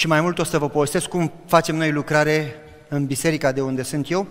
și mai mult o să vă povestesc cum facem noi lucrare în biserica de unde sunt eu,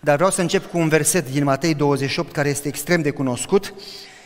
dar vreau să încep cu un verset din Matei 28 care este extrem de cunoscut.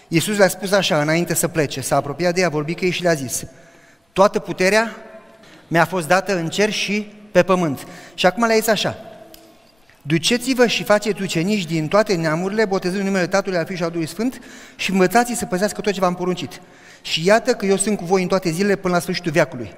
Iisus le-a spus așa, înainte să plece, s-a apropiat de ea, a vorbit cu ei și le-a zis, toată puterea mi-a fost dată în cer și pe pământ. Și acum le-a zis așa, Duceți-vă și faceți ucenici din toate neamurile, botezând numele Tatălui, al Fiului și al Duhului Sfânt și învățați să păzească tot ce v-am poruncit. Și iată că eu sunt cu voi în toate zilele până la sfârșitul veacului.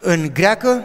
În greacă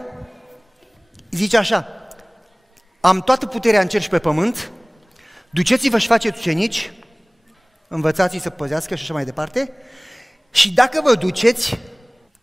zice așa, am toată puterea în cer și pe pământ, duceți-vă și faceți ucenici, învățați să păzească și așa mai departe, și dacă vă duceți,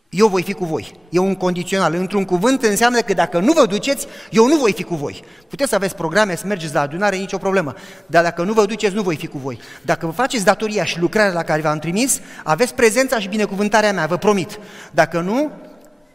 eu voi fi cu voi. E un condițional. Într-un cuvânt înseamnă că dacă nu vă duceți, eu nu voi fi cu voi. Puteți să aveți programe, să mergeți la adunare, nicio problemă. Dar dacă nu vă duceți, nu voi fi cu voi. Dacă vă faceți datoria și lucrarea la care v-am trimis, aveți prezența și binecuvântarea mea, vă promit. Dacă nu,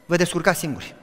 vă descurcați singuri.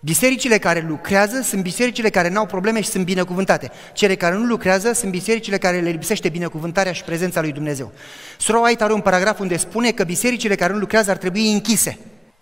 Bisericile care lucrează sunt bisericile care nu au probleme și sunt binecuvântate. Cele care nu lucrează sunt bisericile care le lipsește binecuvântarea și prezența lui Dumnezeu. Sora White are un paragraf unde spune că bisericile care nu lucrează ar trebui închise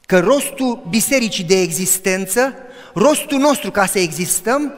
că rostul bisericii de existență, rostul nostru ca să existăm,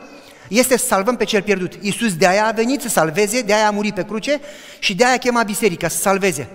este să salvăm pe cel pierdut. Iisus de aia a venit să salveze, de aia a murit pe cruce și de aia chema biserica să salveze.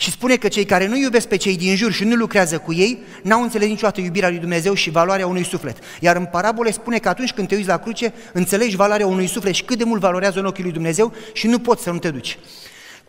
Și spune că cei care nu iubesc pe cei din jur și nu lucrează cu ei, n-au înțeles niciodată iubirea lui Dumnezeu și valoarea unui suflet. Iar în parabole spune că atunci când te uiți la cruce, înțelegi valoarea unui suflet și cât de mult valorează în ochii lui Dumnezeu și nu poți să nu te duci.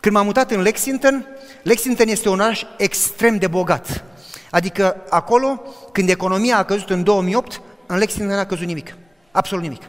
Când m-am mutat în Lexington, Lexington este un oraș extrem de bogat. Adică acolo, când economia a căzut în 2008, în Lexington n-a căzut nimic. Absolut nimic.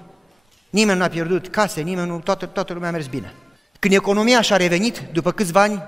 Nimeni n-a pierdut case, nimeni nu, toată, toată lumea a mers bine. Când economia și-a revenit, după câțiva ani,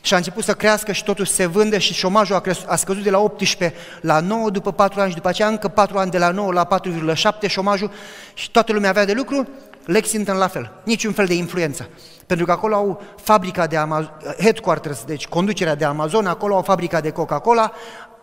și a început să crească și totul se vândă și șomajul a, cres- a scăzut de la 18 la 9 după 4 ani și după aceea încă 4 ani de la 9 la 4,7 șomajul și toată lumea avea de lucru, Lexington la fel, niciun fel de influență. Pentru că acolo au fabrica de Amazon, headquarters, deci conducerea de Amazon, acolo au fabrica de Coca-Cola,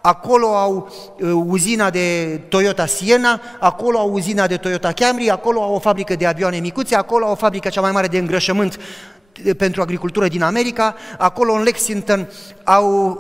acolo au uh, uzina de Toyota Siena, acolo au uzina de Toyota Camry, acolo au o fabrică de avioane micuțe, acolo au o fabrică cea mai mare de îngrășământ uh, pentru agricultură din America, acolo în Lexington au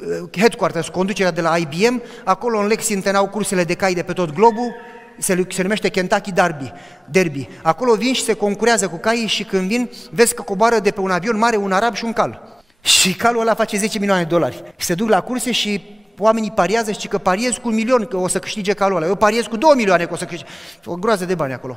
uh, headquarters, conducerea de la IBM, acolo în Lexington au cursele de cai de pe tot globul, se, se numește Kentucky Derby, Derby. Acolo vin și se concurează cu caii și când vin, vezi că coboară de pe un avion mare un arab și un cal. Și calul ăla face 10 milioane de dolari. Și se duc la curse și oamenii pariază și că pariez cu un milion că o să câștige calul ăla. Eu pariez cu 2 milioane că o să câștige. O groază de bani acolo.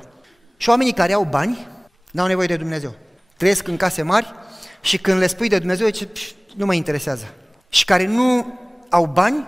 Și oamenii care au bani n-au nevoie de Dumnezeu. Trăiesc în case mari și când le spui de Dumnezeu, zice, nu mă interesează. Și care nu au bani,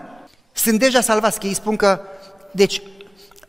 sunt deja salvați, că ei spun că, deci,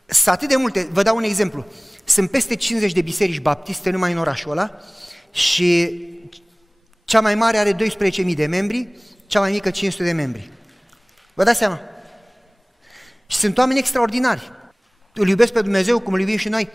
sunt atât de multe, vă dau un exemplu. Sunt peste 50 de biserici baptiste numai în orașul ăla și cea mai mare are 12.000 de membri, cea mai mică 500 de membri. Vă dați seama? Și sunt oameni extraordinari. Îl iubesc pe Dumnezeu cum îl iubim și noi.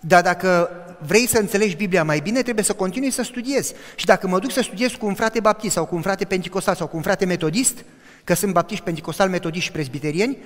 Dar dacă vrei să înțelegi Biblia mai bine, trebuie să continui să studiezi. Și dacă mă duc să studiez cu un frate baptist sau cu un frate penticostal sau cu un frate metodist, că sunt baptiști, penticostal, metodiști și presbiterieni,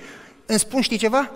îmi spun, știi ceva?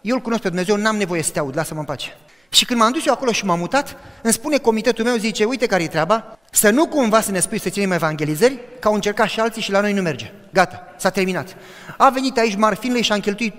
Eu îl cunosc pe Dumnezeu, n-am nevoie să te aud, lasă-mă în pace. Și când m-am dus eu acolo și m-am mutat, îmi spune comitetul meu, zice, uite care e treaba, să nu cumva să ne spui să ținem evangelizări, că au încercat și alții și la noi nu merge. Gata, s-a terminat. A venit aici Marfinley și a încheltuit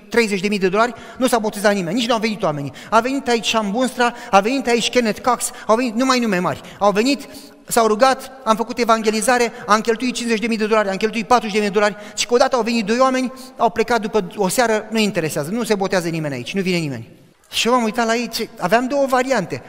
30.000 de dolari, nu s-a botezat nimeni, nici nu au venit oamenii. A venit aici Șambunstra, a venit aici Kenneth Cox, au venit numai nume mari. Au venit, s-au rugat, am făcut evangelizare, am cheltuit 50.000 de dolari, am cheltuit 40.000 de dolari și că odată au venit doi oameni, au plecat după o seară, nu interesează, nu se botează nimeni aici, nu vine nimeni. Și eu m-am uitat la ei, ce... aveam două variante.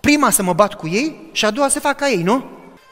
Prima să mă bat cu ei și a doua să fac ca ei, nu?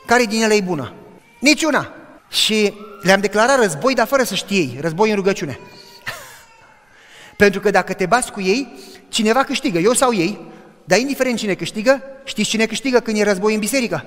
Care din ele e bună? Niciuna. Și le-am declarat război, dar fără să știe ei, război în rugăciune. Pentru că dacă te bați cu ei, cineva câștigă, eu sau ei, dar indiferent cine câștigă, știți cine câștigă când e război în biserică?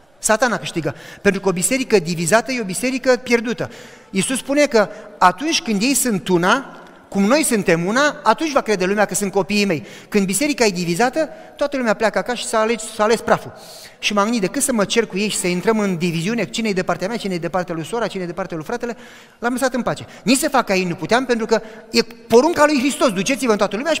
Satana câștigă. Pentru că o biserică divizată e o biserică pierdută. Iisus spune că atunci când ei sunt una, cum noi suntem una, atunci va crede lumea că sunt copiii mei. Când biserica e divizată, toată lumea pleacă acasă și s-a ales, s-a ales praful. Și m-am gândit, decât să mă cer cu ei și să intrăm în diviziune, cine e de partea mea, cine e de partea lui sora, cine e de partea lui fratele, l-am lăsat în pace. Nici să fac ca ei nu puteam, pentru că e porunca lui Hristos, duceți-vă în toată lumea și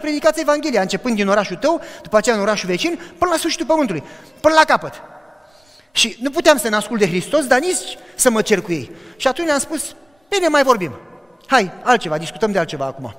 predicați Evanghelia, începând din orașul tău, după aceea în orașul vecin, până la sfârșitul pământului, până la capăt. Și nu puteam să ne ascult de Hristos, dar nici să mă cer cu ei. Și atunci am spus, bine, mai vorbim. Hai, altceva, discutăm de altceva acum.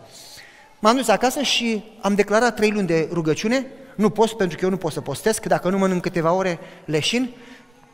M-am dus acasă și am declarat trei luni de rugăciune, nu post pentru că eu nu pot să postesc, dacă nu mănânc câteva ore leșin,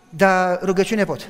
dar rugăciune pot.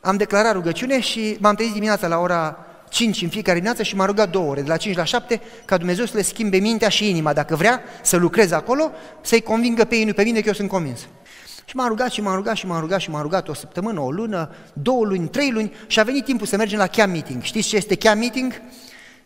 Am declarat rugăciune și m-am trezit dimineața la ora 5 în fiecare dimineață și m-a rugat două ore, de la 5 la 7, ca Dumnezeu să le schimbe mintea și inima, dacă vrea să lucreze acolo, să-i convingă pe ei, nu pe mine, că eu sunt convins. Și m-a rugat și m-a rugat și m-a rugat și m-a rugat o săptămână, o lună, două luni, trei luni și a venit timpul să mergem la camp meeting. Știți ce este camp meeting?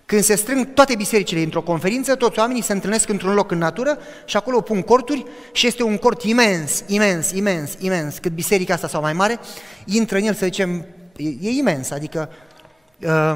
Când se strâng toate bisericile într-o conferință, toți oamenii se întâlnesc într-un loc în natură și acolo pun corturi și este un cort imens, imens, imens, imens, cât biserica asta sau mai mare, intră în el, să zicem, e, e imens, adică uh,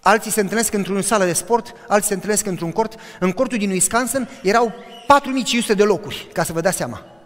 alții se întâlnesc într-o sală de sport, alții se întâlnesc într-un cort. În cortul din Wisconsin erau 4500 de locuri, ca să vă dați seama.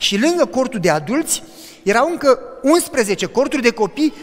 Și lângă cortul de adulți erau încă 11 corturi de copii,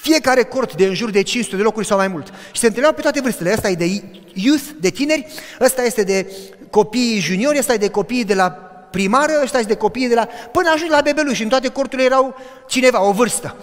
fiecare cort de în jur de 500 de locuri sau mai mult. Și se întâlneau pe toate vârstele. Asta e de youth, de tineri, ăsta este de copii juniori, ăsta e de copii de la primară, ăsta este de copii de la... până ajungi la bebeluși. În toate corturile erau cineva, o vârstă.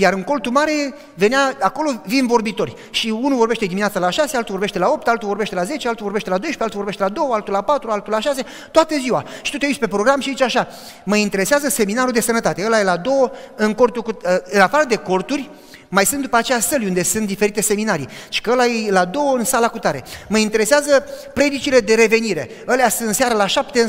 Iar în coltul mare venea, acolo vin vorbitori. Și unul vorbește dimineața la 6, altul vorbește la 8, altul vorbește la 10, altul vorbește la 12, altul vorbește la 2, altul la 4, altul la 6, toată ziua. Și tu te uiți pe program și zici așa, mă interesează seminarul de sănătate. Ăla e la 2, în cortul cu, în afară de corturi, mai sunt după aceea săli unde sunt diferite seminarii. Și că ăla e la două în sala cu tare. Mă interesează predicile de revenire. Ălea sunt seara la șapte în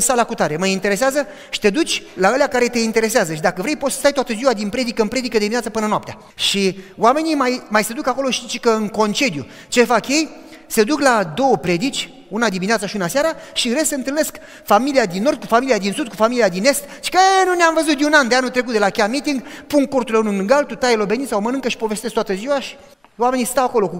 sala cu tare. Mă interesează și te duci la ălea care te interesează. Și dacă vrei, poți să stai toată ziua din predică în predică de dimineață până noaptea. Și oamenii mai, mai se duc acolo și că în concediu. Ce fac ei? Se duc la două predici, una dimineața și una seara, și în rest se întâlnesc familia din nord cu familia din sud cu familia din est și că nu ne-am văzut de un an, de anul trecut de la Chia Meeting, pun corturile unul în altul, taie lobenii sau mănâncă și povestesc toată ziua și oamenii stau acolo cu,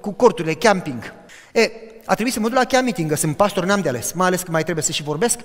cu corturile, camping. E, a trebuit să mă duc la Chia Meeting, sunt pastor, n-am de ales, mai ales că mai trebuie să și vorbesc.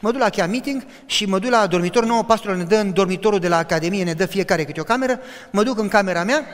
Mă duc la Chia Meeting și mă duc la dormitor nou, pastorul ne dă în dormitorul de la Academie, ne dă fiecare câte o cameră, mă duc în camera mea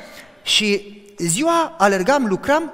și ziua alergam, lucram,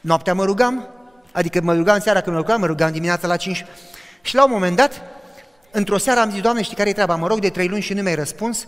noaptea mă rugam, Adică mă rugam seara când mă rugam, mă rugam dimineața la 5. Și la un moment dat, într-o seară am zis, Doamne, știi care e treaba? Mă rog de trei luni și nu mi-ai răspuns.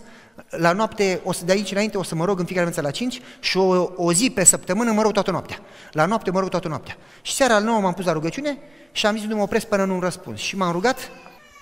La noapte, o să, de aici înainte, o să mă rog în fiecare dimineață la 5 și o, o zi pe săptămână mă rog toată noaptea. La noapte mă rog toată noaptea. Și seara la 9 m-am pus la rugăciune și am zis, nu mă opresc până nu-mi răspuns. Și m-am rugat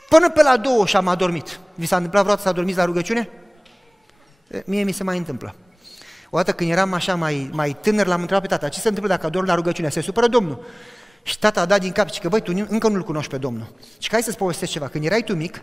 până pe la două și am adormit. Vi s-a întâmplat vreodată să adormiți la rugăciune? Mie mi se mai întâmplă. Odată când eram așa mai, mai tânăr, l-am întrebat pe tata, ce se întâmplă dacă adorm la rugăciune? Se supără Domnul. Și tata a dat din cap și că, băi, tu încă nu-L cunoști pe Domnul. Și că hai să-ți povestesc ceva. Când erai tu mic,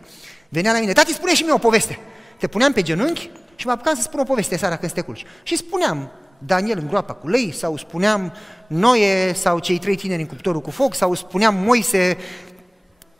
venea la mine, tati, spune și mie o poveste. Te puneam pe genunchi și mă apucam să spun o poveste seara când te culci. Și spuneam Daniel în groapa cu lei, sau spuneam Noe, sau cei trei tineri în cuptorul cu foc, sau spuneam Moise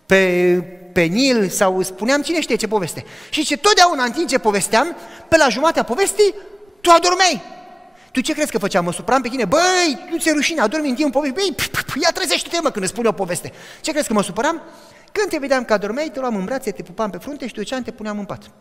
pe, pe Nil, sau spuneam cine știe ce poveste. Și ce totdeauna în timp ce povesteam, pe la jumatea povestii, tu adormeai. Tu ce crezi că făceam? Mă supram pe tine? Băi, nu ți-e rușine, adormi în timp poveste. Băi, ia trezește-te mă când îți spune o poveste. Ce crezi că mă supăram? Când te vedeam că adormeai, te luam în brațe, te pupam pe frunte și te duceam, te puneam în pat.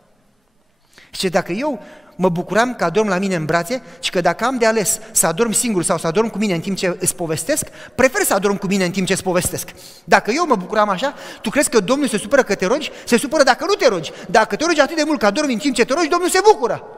Și dacă eu mă bucuram că adorm la mine în brațe și că dacă am de ales să adorm singur sau să adorm cu mine în timp ce îți povestesc, prefer să adorm cu mine în timp ce îți povestesc. Dacă eu mă bucuram așa, tu crezi că Domnul se supără că te rogi? Se supără dacă nu te rogi. Dacă te rogi atât de mult că adormi în timp ce te rogi, Domnul se bucură.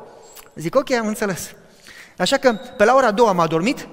Zic, ok, am înțeles. Așa că pe la ora două am adormit,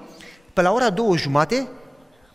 pe la ora două jumate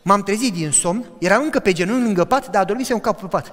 m-am trezit din somn, eram încă pe genunchi lângă pat, dar adormise un cap pe pat.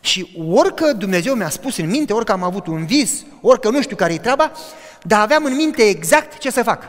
Și orică Dumnezeu mi-a spus în minte, orică am avut un vis, orică nu știu care-i treaba, dar aveam în minte exact ce să fac.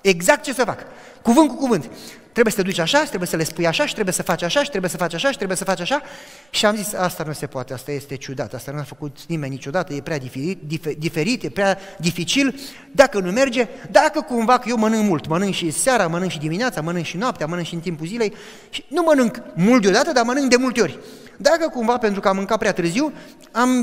Exact ce să fac. Cuvânt cu cuvânt. Trebuie să te duci așa, trebuie să le spui așa, și trebuie să faci așa, și trebuie să faci așa, și trebuie să faci așa. Și am zis, asta nu se poate, asta este ciudat, asta nu a făcut nimeni niciodată, e prea diferit, diferit, e prea dificil. Dacă nu merge, dacă cumva că eu mănânc mult, mănânc și seara, mănânc și dimineața, mănânc și noaptea, mănânc și în timpul zilei, și nu mănânc mult deodată, dar mănânc de multe ori. Dacă cumva, pentru că am mâncat prea târziu, am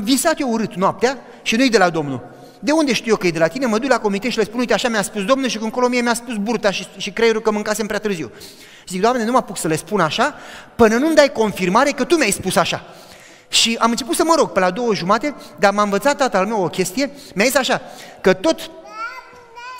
visat eu urât noaptea și nu-i de la Domnul. De unde știu eu că e de la tine? Mă duc la comitet și le spun, uite, așa mi-a spus Domnul și când colo mie mi-a spus burta și, și creierul că mâncasem prea târziu. Zic, Doamne, nu mă apuc să le spun așa până nu-mi dai confirmare că Tu mi-ai spus așa. Și am început să mă rog pe la două jumate, dar m-a învățat tatăl meu o chestie, mi-a zis așa, că tot...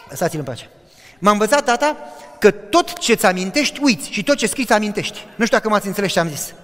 Lăsați-l în pace. M-a învățat tata că tot ce-ți amintești, uiți și tot ce scrii amintești. Nu știu dacă m-ați înțeles ce am zis.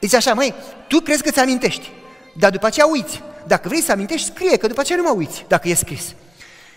Zice așa, măi, tu crezi că ți amintești, dar după aceea uiți. Dacă vrei să amintești, scrie, că după aceea nu mă uiți, dacă e scris.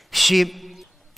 Și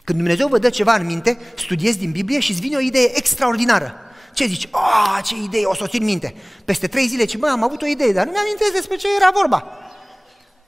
Când Dumnezeu vă dă ceva în minte, studiezi din Biblie și îți vine o idee extraordinară. Ce zici? Ah, ce idee, o să o țin minte. Peste trei zile, ce mă, am avut o idee, dar nu mi-am despre ce era vorba.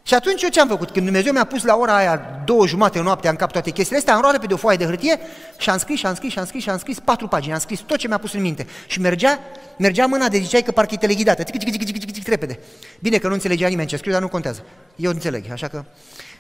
Și atunci eu ce am făcut? Când Dumnezeu mi-a pus la ora aia două jumate noaptea în cap toate chestiile astea, am luat pe de o foaie de hârtie și am scris, și am scris, și am scris, și am scris patru pagini, am scris tot ce mi-a pus în minte. Și mergea, mergea mâna de ziceai că parcă e teleghidată, tic, tic, tic, tic, tic, tic, repede. Bine că nu înțelegea nimeni ce scriu, dar nu contează. Eu înțeleg, așa că...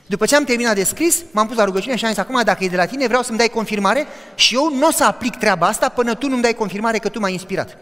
După ce am terminat de scris, m-am pus la rugăciune și am zis, acum dacă e de la tine, vreau să-mi dai confirmare și eu nu o să aplic treaba asta până tu nu-mi dai confirmare că tu m-ai inspirat.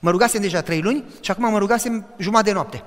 Mă rugasem deja trei luni și acum mă rugasem jumătate de noapte.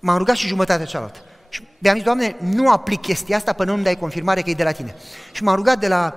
M-am rugat și jumătatea cealaltă. Și mi-am zis, Doamne, nu aplic chestia asta până nu dai confirmare că e de la tine. Și m-am rugat de la,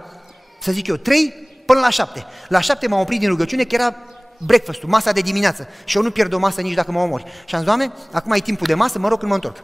să zic eu, 3 până la 7. La 7 m-am oprit din rugăciune, că era breakfast masa de dimineață. Și eu nu pierd o masă nici dacă mă omori. Și am zis, Doamne, acum e timpul de masă, mă rog când mă întorc.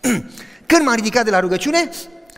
când m-am ridicat de la rugăciune,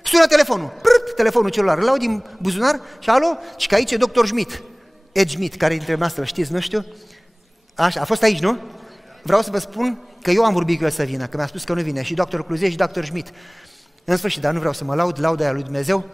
sună telefonul. Prât, telefonul celular. Îl din buzunar și alo, și că aici e doctor Schmidt. Ed Schmidt, care dintre noastre știți, nu știu. Așa, a fost aici, nu? Vreau să vă spun că eu am vorbit cu el să vină, că mi-a spus că nu vine, și doctor Cluzei și doctor Schmidt. În sfârșit, dar nu vreau să mă laud, lauda lui Dumnezeu.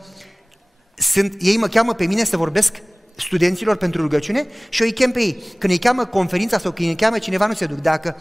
Sunt, ei mă cheamă pe mine să vorbesc studenților pentru rugăciune și eu îi chem pe ei. Când îi cheamă conferința sau când îi cheamă cineva, nu se duc. Dacă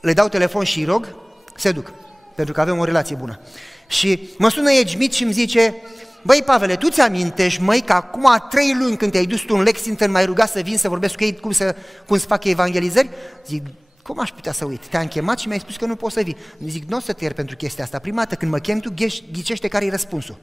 le dau telefon și îi rog, se duc, pentru că avem o relație bună. Și mă sună Edge și îmi zice, Băi, Pavele, tu ți-amintești, măi, că acum trei luni când te-ai dus tu în Lexington, m-ai rugat să vin să vorbesc cu ei cum să, cum să fac evangelizări? Zic, cum aș putea să uit? Te-am chemat și mi-ai spus că nu poți să vii. Zic, nu o să te iert pentru chestia asta. Prima dată când mă chem, tu ghicește care e răspunsul.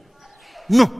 Nu.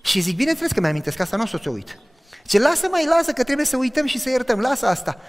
Și zic, bineînțeles că mi-amintesc, asta nu o să ți-o uit. Ce lasă mai, lasă, că trebuie să uităm și să iertăm, lasă asta.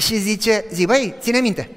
Și zice, zic, băi, ține minte,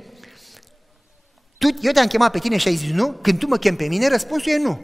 tu, eu te-am chemat pe tine și ai zis nu, când tu mă chem pe mine, răspunsul e nu.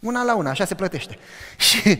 Una la una, așa se plătește. Și,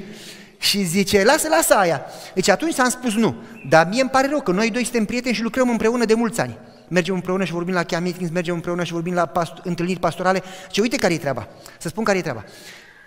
și zice, lasă, lasă aia. Deci atunci s-am spus nu. Dar mie îmi pare rău că noi doi suntem prieteni și lucrăm împreună de mulți ani. Mergem împreună și vorbim la camp meetings, mergem împreună și vorbim la past- întâlniri pastorale. Și uite care e treaba. Să spun care e treaba.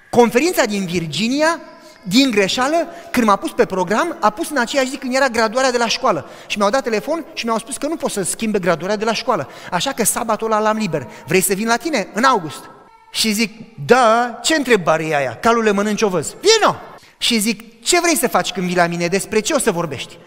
Conferința din Virginia, din greșeală, când m-a pus pe program, a pus în aceeași zi când era graduarea de la școală. Și mi-au dat telefon și mi-au spus că nu pot să schimbe graduarea de la școală. Așa că sabatul ăla l-am liber. Vrei să vin la tine? În august. Și zic, da, ce întrebare e aia? Calule mănânci o văz. Vino! Și zic, ce vrei să faci când vii la mine? Despre ce o să vorbești?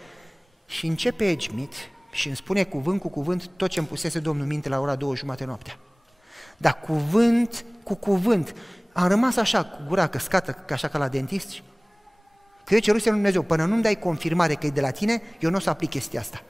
Și începe Edgmit și îmi spune cuvânt cu cuvânt tot ce îmi pusese Domnul minte la ora două jumate noaptea. Dar cuvânt cu cuvânt. Am rămas așa, cu gura căscată, ca așa ca la dentist. Că eu cerusem lui Dumnezeu, până nu-mi dai confirmare că e de la tine, eu nu o să aplic chestia asta.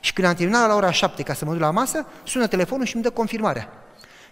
Și când am terminat la ora șapte ca să mă duc la masă, sună telefonul și îmi dă confirmarea.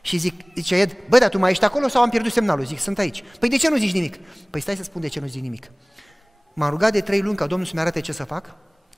Și zic, zice Ed, bă, dar tu mai ești acolo sau am pierdut semnalul? Zic, sunt aici. Păi de ce nu zici nimic? Păi stai să spun de ce nu zic nimic. M-am rugat de trei luni ca Domnul să-mi arate ce să fac.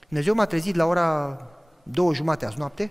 Dumnezeu m-a trezit la ora două jumate azi noapte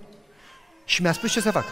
și mi-a spus ce să fac.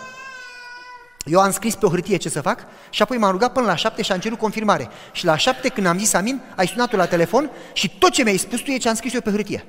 Eu am scris pe o hârtie ce să fac și apoi m-am rugat până la șapte și am cerut confirmare. Și la șapte, când am zis amin, ai sunat la telefon și tot ce mi-ai spus tu e ce am scris eu pe hârtie.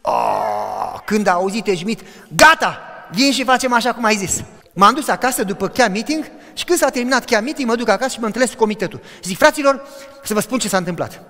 Oh, când a auzit Ejmit, gata, vin și facem așa cum ai zis. M-am dus acasă după cheia meeting și când s-a terminat cheia meeting, mă duc acasă și mă întâlnesc cu comitetul. Zic, fraților, să vă spun ce s-a întâmplat.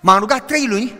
M-am rugat trei luni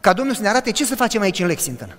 ca Domnul să ne arate ce să facem aici în Lexington.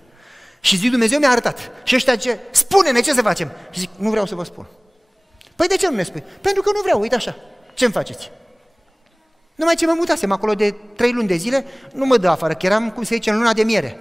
Și zic, Dumnezeu mi-a arătat. Și ăștia ce, spune-ne ce să facem. Și zic, nu vreau să vă spun. Păi de ce nu ne spui? Pentru că nu vreau, uite așa. Ce-mi faceți? Numai ce mă mutasem acolo de trei luni de zile, nu mă dă afară, că eram, cum se zice, în luna de miere.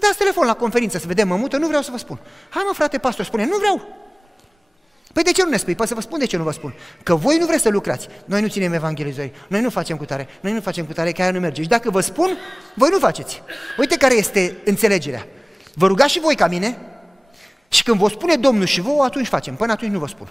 Dați telefon la conferință să vedem, mă mută, nu vreau să vă spun. Hai mă frate pastor, spune, nu vreau. Păi de ce nu ne spui? Păi să vă spun de ce nu vă spun. Că voi nu vreți să lucrați. Noi nu ținem evangelizări, noi nu facem cu tare, noi nu facem cu tare, că aia nu merge. Și dacă vă spun, voi nu faceți. Uite care este înțelegerea. Vă rugați și voi ca mine și când vă spune Domnul și vouă, atunci facem. Până atunci nu vă spun.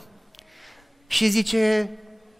Și zice,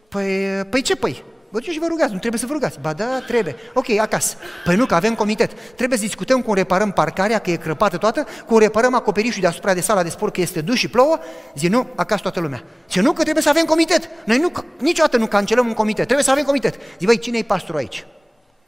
păi, păi ce păi? Vă duceți și vă rugați, nu trebuie să vă rugați. Ba da, trebuie. Ok, acasă. Păi nu, că avem comitet. Trebuie să discutăm cum reparăm parcarea, că e crăpată toată, cum reparăm acoperișul deasupra de sala de sport, că este dus și plouă. Zi, nu, acasă toată lumea. Zi, nu, că trebuie să avem comitet. Noi nu, niciodată nu cancelăm un comitet. Trebuie să avem comitet. Zi, băi, cine e pastorul aici?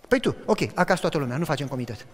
Păi tu, ok, acasă toată lumea, nu facem comitet.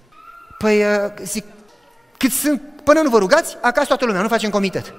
Păi, uh, zic, cât sunt, până nu vă rugați, acasă toată lumea, nu facem comitet.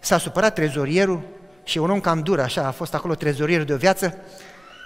S-a supărat trezorierul și un om cam dur, așa, a fost acolo trezorierul de o viață,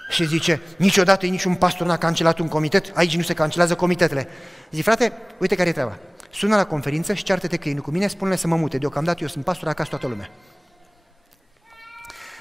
și zice, niciodată niciun pastor n-a cancelat un comitet, aici nu se cancelează comitetele. Zice, frate, uite care e treaba. Sună la conferință și ceartă-te că e nu cu mine, spune să mă mute. Deocamdată eu sunt pastor acasă toată lumea.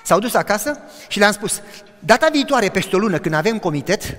S-au dus acasă și le-am spus, data viitoare, peste o lună, când avem comitet,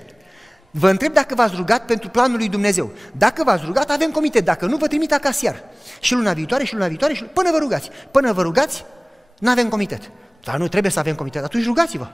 vă întreb dacă v-ați rugat pentru planul lui Dumnezeu. Dacă v-ați rugat, avem comitet. Dacă nu, vă trimit acasă iar. Și luna viitoare, și luna viitoare, și până vă rugați. Până vă rugați, nu avem comitet. Dar nu trebuie să avem comitet, atunci rugați-vă.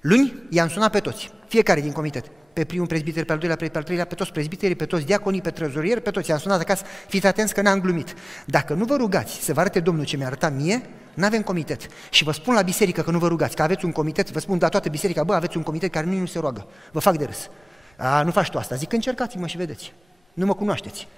Luni i-am sunat pe toți, fiecare din comitet. Pe primul prezbiter, pe al doilea, pe al treilea, pe toți prezbiterii, pe toți diaconii, pe trezorieri, pe toți. I-am sunat acasă, fiți atenți că n-am glumit. Dacă nu vă rugați să vă arate Domnul ce mi-a arătat mie, nu avem comitet. Și vă spun la biserică că nu vă rugați, că aveți un comitet, vă spun la toată biserica, bă, aveți un comitet care nu se roagă. Vă fac de râs. A, nu faci tu asta. Zic, încercați-mă și vedeți. Nu mă cunoașteți.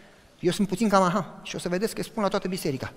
Eu sunt puțin cam aha și o să vedeți că spun la toată biserica.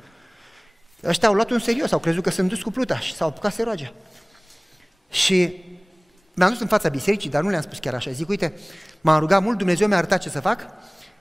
Ăștia au luat un serios, au crezut că sunt dus cu pluta și s-au apucat să roage. Și mi-am dus în fața bisericii, dar nu le-am spus chiar așa. Zic, uite, m-am rugat mult, Dumnezeu mi-a arătat ce să fac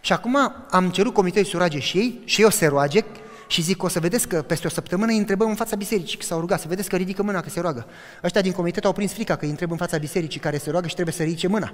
și acum am cerut comitetul să roage și ei și eu să roage și zic, o să vedeți că peste o săptămână îi întrebăm în fața bisericii că s-au rugat, să vedeți că ridică mâna că se roagă. Ăștia din comitet au prins frica că îi întreb în fața bisericii care se roagă și trebuie să ridice mâna.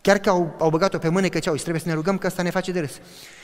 Chiar că au, au băgat-o pe mână că ceau, și trebuie să ne rugăm că asta ne face de râs.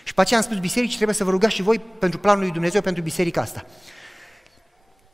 Și pe aceea am spus bisericii, trebuie să vă rugați și voi pentru planul lui Dumnezeu, pentru biserica asta.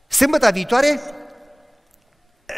Sâmbătă viitoare,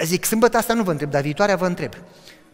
zic, sâmbătă asta nu vă întreb, dar viitoarea vă întreb.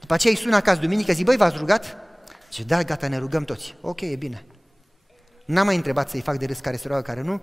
După aceea îi sună acasă duminică, zic, băi, v-ați rugat? Ce da, gata, ne rugăm toți. Ok, e bine. N-am mai întrebat să-i fac de râs care se roagă, care nu.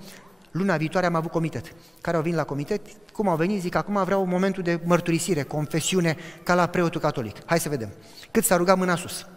Luna viitoare am avut comitet. Care au venit la comitet? Cum au venit? Zic, acum vreau momentul de mărturisire, confesiune, ca la preotul catolic. Hai să vedem. Cât s-a rugat mâna sus?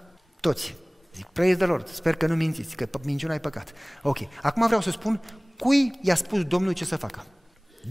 Toți. Zic, praise the Lord, sper că nu mințiți, că minciuna e păcat. Ok, acum vreau să spun cui i-a spus Domnul ce să facă.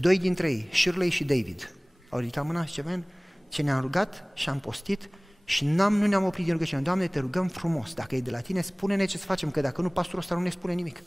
Doi dintre ei, Shirley și David, au ridicat mâna și ce ce ne-am rugat și am postit și n-am, nu ne-am oprit din rugăciune. Doamne, te rugăm frumos, dacă e de la tine, spune-ne ce să facem, că dacă nu, pastorul ăsta nu ne spune nimic.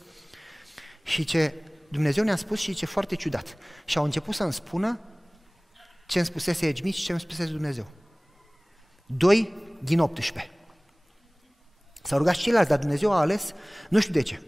Și ce Dumnezeu ne-a spus și ce foarte ciudat. Și au început să-mi spună ce îmi spusese Edmit și ce îmi spusese Dumnezeu. Doi din 18. S-au rugat și ceilalți, dar Dumnezeu a ales, nu știu de ce,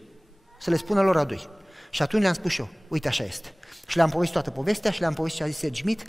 să le spună lor a doi. Și atunci le-am spus și eu, uite așa este. Și le-am povestit toată povestea și le-am povestit ce a zis Edmit,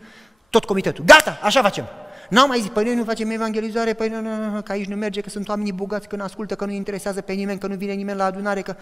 tot comitetul. Gata, așa facem. N-au mai zis, păi noi nu facem evangelizare, păi nu, nu, nu, că aici nu merge, că sunt oamenii bogați, că nu ascultă, că nu interesează pe nimeni, că nu vine nimeni la adunare, că...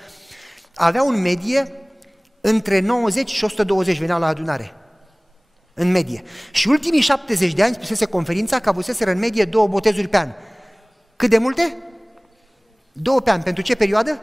Aveau un medie între 90 și 120 veneau la adunare. În medie. Și ultimii 70 de ani, spusese conferința, că avuseseră în medie două botezuri pe an. Cât de multe? Două pe an. Pentru ce perioadă?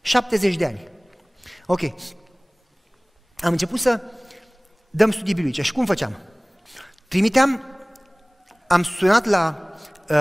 70 de ani. Ok. Am început să dăm studii biblice. Și cum făceam? Trimiteam, am sunat la uh,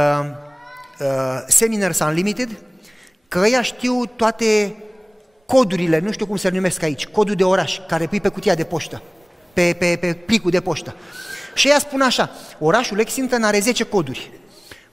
uh, Seminars Unlimited, că ăia știu toate codurile, nu știu cum se numesc aici, codul de oraș, care pui pe cutia de poștă, pe, pe, pe plicul de poștă. Și ea spune așa, orașul Lexington are 10 coduri.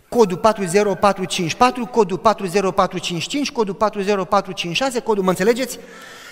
Codul 40454, codul 40455, codul 40456, codul, mă înțelegeți?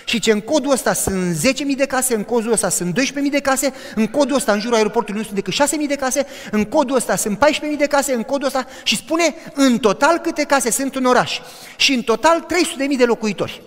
Și ce în codul ăsta sunt 10.000 de case, în codul ăsta sunt 12.000 de case, în codul ăsta în jurul aeroportului nu sunt decât 6.000 de case, în codul ăsta sunt 14.000 de case, în codul ăsta și spune în total câte case sunt în oraș. Și în total 300.000 de locuitori.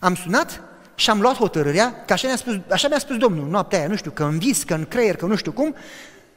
Am sunat și am luat hotărârea, că așa mi-a spus, așa mi-a spus Domnul noaptea aia, nu știu, că în vis, că în creier, că nu știu cum,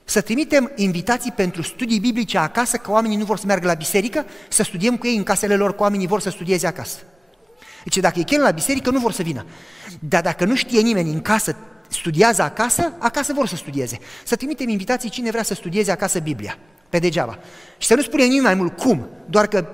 să trimitem invitații pentru studii biblice acasă, că oamenii nu vor să meargă la biserică, să studiem cu ei în casele lor, că oamenii vor să studieze acasă. Deci dacă e chem la biserică, nu vor să vină. Dar dacă nu știe nimeni în casă, studiază acasă, acasă vor să studieze. Să trimitem invitații cine vrea să studieze acasă Biblia, pe degeaba. Și să nu spunem nimic mai mult cum, doar că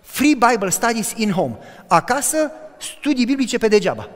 Free Bible Studies in Home. Acasă studii biblice pe degeaba.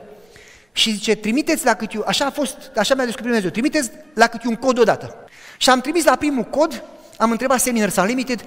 Și zice, trimiteți la câte așa a fost, așa mi-a descoperit Dumnezeu, trimiteți la câte un cod odată. Și am trimis la primul cod, am întrebat Seminars Unlimited,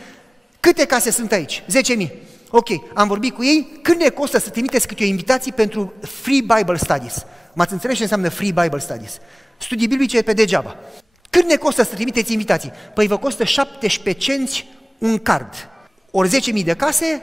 câte case sunt aici? 10.000. Ok, am vorbit cu ei, când ne costă să trimiteți câte o invitație pentru Free Bible Studies? M-ați înțeles ce înseamnă Free Bible Studies? Studii biblice pe degeaba. Când ne costă să trimiteți invitații? Păi vă costă 17 cenți un card. Ori 10.000 de case,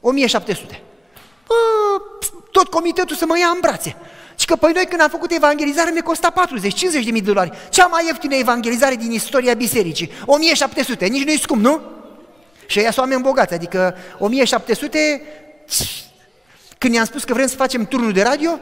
1700 bă, tot comitetul să mă ia în brațe. Și că păi noi când am făcut evangelizare ne costa 40-50 de mii de dolari. Cea mai ieftină evangelizare din istoria bisericii. 1700, nici nu-i scump, nu? Și ăia sunt oameni bogați, adică 1700, când i-am spus că vrem să facem turnul de radio,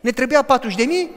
ne trebuia 40 de mii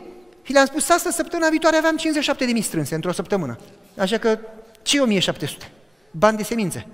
și le-am spus asta săptămâna viitoare aveam 57 de mii strânse într-o săptămână. Așa că ce 1700? Bani de semințe.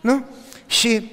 Nu? Și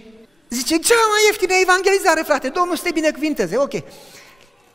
Zice, cea mai ieftină evangelizare, frate, Domnul să te binecuvinteze. Ok.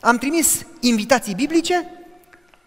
Am trimis invitații biblice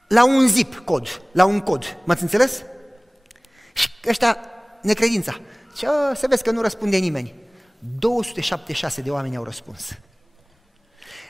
la un zip cod, la un cod. M-ați înțeles? Și ăștia, necredința. Și să vezi că nu răspunde nimeni. 276 de oameni au răspuns.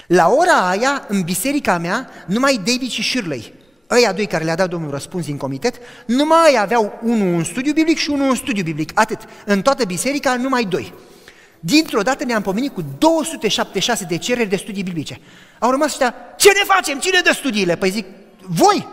La ora aia, în biserica mea, numai David și Shirley, ăia doi care le-a dat Domnul răspuns din comitet, numai ei aveau unul un studiu biblic și unul un studiu biblic. Atât. În toată biserica, numai doi. Dintr-o dată ne-am pomenit cu 276 de cereri de studii biblice. Au rămas ăștia, ce ne facem? Cine dă studiile? Păi zic, voi!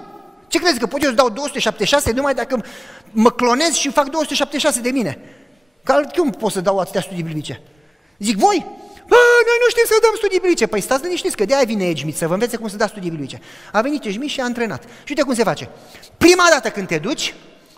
Ce crezi că pot eu să dau 276 numai dacă mă clonez și fac 276 de mine? Că cum pot să dau atâtea studii biblice? Zic, voi! Bă, noi nu știm să dăm studii biblice. Păi stați liniștiți că de-aia vine Ejmit să vă învețe cum să dați studii biblice. A venit Ejmit și a antrenat. Și uite cum se face. Prima dată când te duci,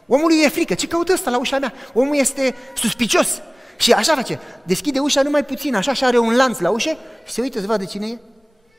omului e frică. Ce caută ăsta la ușa mea? Omul este suspicios. Și așa face. Deschide ușa numai puțin, așa și are un lanț la ușă și se uită să vadă cine e.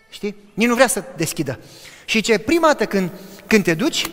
Știi? Nici nu vrea să deschidă. Și ce prima dată când, când te duci,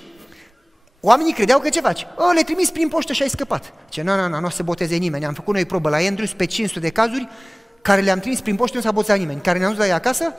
oamenii credeau că ce faci? O, le trimis prin poștă și ai scăpat. Ce, nu, nu, nu, nu se boteze nimeni. Am făcut noi probă la Andrews pe 500 de cazuri care le-am trimis prin poștă, nu s-a botezat nimeni. Care ne-am dus la ei acasă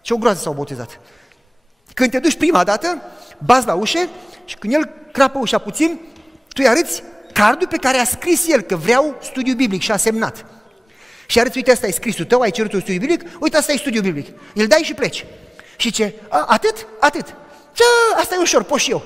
și o groază s-au botezat. Când te duci prima dată, bazi la ușă și când el crapă ușa puțin, tu îi arăți cardul pe care a scris el că vreau studiu biblic și a semnat. Și arăți, uite, asta e scrisul tău, ai cerut un studiu biblic, uite, asta e studiu biblic. Îl dai și pleci. Și ce? A, atât? Atât. Ce? Asta e ușor, poș eu.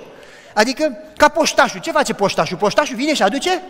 Adică, ca poștașul. Ce face poștașul? Poștașul vine și aduce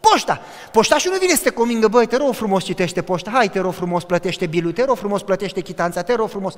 poșta. Poștașul nu vine să te convingă, băi, te rog frumos citește poșta, hai, te rog frumos plătește bilul, te rog frumos plătește chitanța, te rog frumos.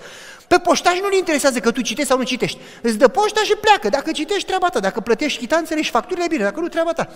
Pe poștaș nu-l interesează că tu citești sau nu citești. Îți dă poșta și pleacă. Dacă citești, treaba ta. Dacă plătești chitanțele și facturile, bine. Dacă nu, treaba ta.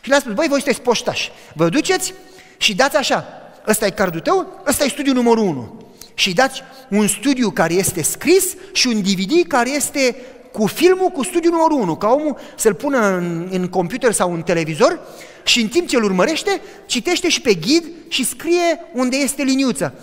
Și le-a spus, băi, voi sunteți poștași. Vă duceți și dați așa, ăsta e cardul tău, ăsta e studiul numărul 1. Și dați un studiu care este scris și un DVD care este cu filmul cu studiul numărul 1, ca omul să-l pună în, în computer sau în televizor și în timp ce îl urmărește, citește și pe ghid și scrie unde este liniuță.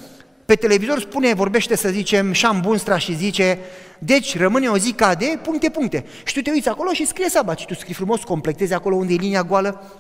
Pe televizor spune, vorbește să zicem Bunstra și zice, deci rămâne o zi ca de puncte, puncte. Și tu te uiți acolo și scrie sabat și tu scrii frumos, completezi acolo unde e linia goală.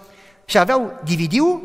Și aveau DVD-ul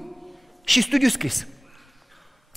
și studiu scris.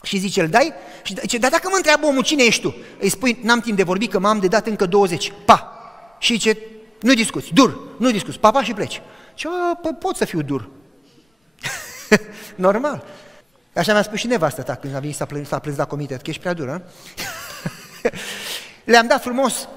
Și zice, îl dai? Și zice, dar dacă mă întreabă omul, cine ești tu? Îi spui, n-am timp de vorbit, că m-am de dat încă 20. Pa! Și zice, nu discuți, dur, nu discuți, papa și pleci. Ce, păi pot să fiu dur. Normal. Așa mi-a spus și nevastă ta când a venit să plâns, s-a plâns la comitet, că ești prea dură. Le-am dat frumos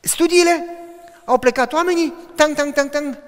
studiile, au plecat oamenii, tang, tang, tang, tang.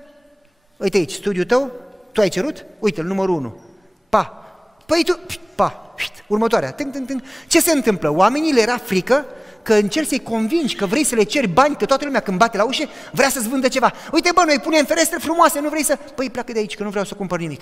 Uite aici, studiul tău, tu ai cerut? Uite-l, numărul 1. Pa. Păi tu, pa, următoarea. Tâng, tâng, tâng. Ce se întâmplă? Oamenii le era frică că încerci să-i convingi, că vrei să le ceri bani, că toată lumea când bate la ușă vrea să-ți vândă ceva. Uite bă, noi punem ferestre frumoase, nu vrei să... Păi pleacă de aici, că nu vreau să cumpăr nimic.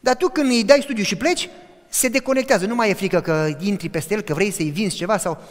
Dar tu când îi dai studiu și pleci, se deconectează, nu mai e frică că intri peste el, că vrei să-i vinzi ceva sau...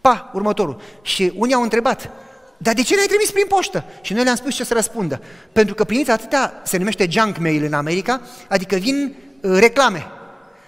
Pa, următorul. Și unii au întrebat, dar de ce n-ai trimis prin poștă? Și noi le-am spus ce să răspundă. Pentru că primiți atâtea, se numește junk mail în America, adică vin uh, reclame.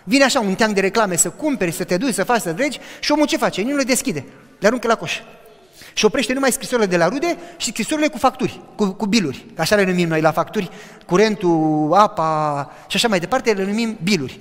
Vine așa un teanc de reclame să cumperi, să te duci, să faci, să dregi și omul ce face? Nu le deschide, le aruncă la coș. Și oprește numai scrisorile de la rude și scrisorile cu facturi, cu, cu biluri. Așa le numim noi la facturi, curentul, apa și așa mai departe, le numim biluri.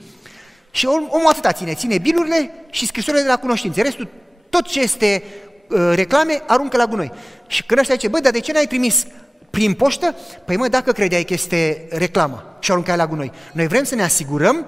Și om, omul atâta ține, ține bilurile și scrisorile de la cunoștințe. Restul, tot ce este uh, reclame, aruncă la gunoi. Și când ăștia zice, bă, dar de ce n-ai trimis prin poștă? Păi mă, dacă credeai că este reclamă și aruncai la gunoi. Noi vrem să ne asigurăm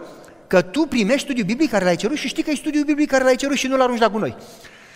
că tu primești studiul biblic care l-ai cerut și știi că e studiul biblic care l-ai cerut și nu-l arunci la gunoi.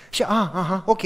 Și, a, aha, ok.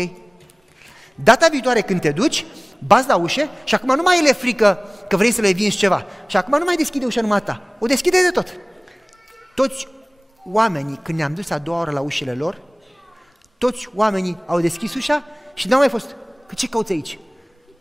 Data viitoare când te duci, bați la ușă și acum nu mai e frică că vrei să le vinzi ceva. Și acum nu mai deschide ușa numai ta, o deschide de tot. Toți oamenii, când ne-am dus a doua oră la ușile lor, toți oamenii au deschis ușa și n-au mai fost. Că ce cauți aici?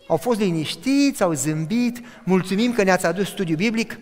Au fost liniștiți, au zâmbit, mulțumim că ne-ați adus studiu biblic.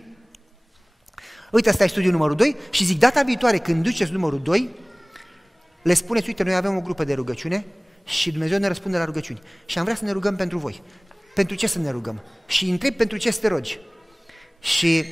Uite, asta e studiul numărul 2 și zic, data viitoare când duceți numărul 2, le spuneți, uite, noi avem o grupă de rugăciune și Dumnezeu ne răspunde la rugăciuni. Și am vrea să ne rugăm pentru voi. Pentru ce să ne rugăm? Și îi întreb pentru ce să te rogi. Și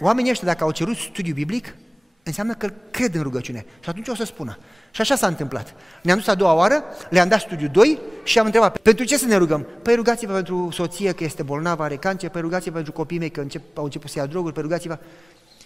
oamenii ăștia, dacă au cerut studiu biblic, înseamnă că cred în rugăciune. Și atunci o să spună. Și așa s-a întâmplat. Ne-am dus a doua oară, le-am dat studiu 2 și am întrebat, pentru ce să ne rugăm? Păi rugați-vă pentru soție că este bolnavă, are cancer, păi rugați-vă pentru copiii mei că încep, au început să ia droguri, păi rugați-vă.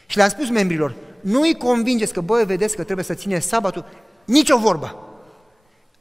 Și le-am spus membrilor, nu îi convingeți că, băi, vedeți că trebuie să ține sabatul, nici o vorbă.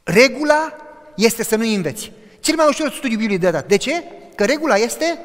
Regula este să nu înveți. Cel mai ușor studiu biblic de dat. De ce? Că regula este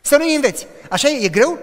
să nu înveți. Așa e? E greu?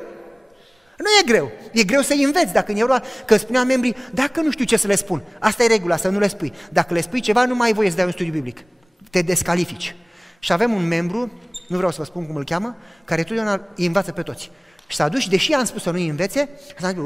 Nu e greu. E greu să înveți. Dacă e că spunea membrii, dacă nu știu ce să le spun, asta e regula, să nu le spui. Dacă le spui ceva, nu mai ai voie să dai un studiu biblic. Te descalifici. Și avem un membru, nu vreau să vă spun cum îl cheamă, care totdeauna îi învață pe toți. Și s-a dus și deși am spus să nu-i învețe, s-a zis,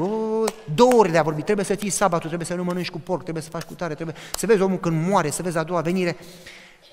două ore de a vorbi, trebuie să ții sabatul, trebuie să nu mănânci cu porc, trebuie să faci cu tare, trebuie să vezi omul când moare, să vezi a doua venire.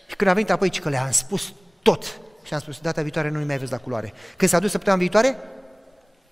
Și când a venit apoi, că le-am spus tot. Și am spus, data viitoare nu mai vezi la culoare. Când s-a dus săptămâna viitoare,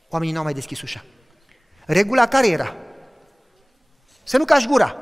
oamenii n-au mai deschis ușa. Regula care era? Să nu cași gura.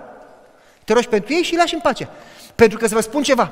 Te rogi pentru ei și îi lași în pace. Pentru că să vă spun ceva,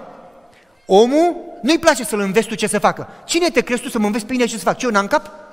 omul nu-i place să-l înveți tu ce să facă. Cine te crezi tu să mă înveți pe mine ce să fac? Ce eu n-am cap?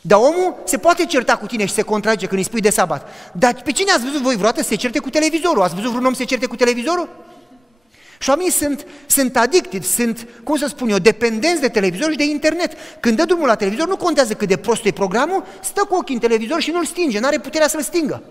Dar omul se poate certa cu tine și se contrage când îi spui de sabat. Dar pe cine ați văzut voi vreodată să se certe cu televizorul? Ați văzut vreun om să se certe cu televizorul? Și oamenii sunt, sunt addicted, sunt, cum să spun eu, dependenți de televizor și de internet. Când dă drumul la televizor, nu contează cât de prost e programul, stă cu ochii în televizor și nu-l stinge, nu are puterea să-l stingă.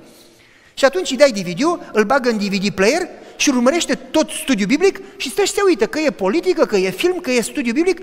Și atunci îi dai dvd îl bagă în DVD player și urmărește tot studiul biblic și stă și se uită că e politică, că e film, că e studiu biblic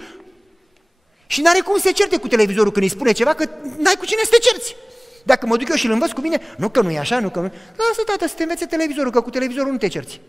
și n-are cum să se certe cu televizorul când îi spune ceva, că n-ai cu cine să te cerți. Dacă mă duc eu și îl învăț cu mine, nu că nu e așa, nu că nu... Lasă, tată, să te învețe televizorul, că cu televizorul nu te cerți.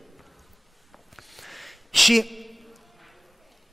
Și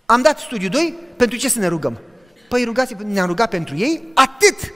am dat studiu 2, pentru ce să ne rugăm? Păi rugați, ne-am rugat pentru ei, atât!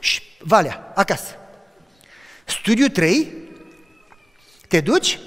Și valea, acasă. Studiu 3, te duci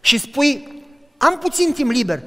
și spui, am puțin timp liber,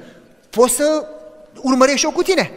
poți să urmărești eu cu tine.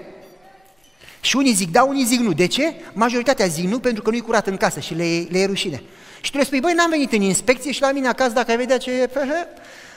Și unii zic da, unii zic nu. De ce? Majoritatea zic nu pentru că nu-i curat în casă și le, le e rușine. Și tu le spui, băi, n-am venit în inspecție și la mine acasă, dacă ai vedea ce e,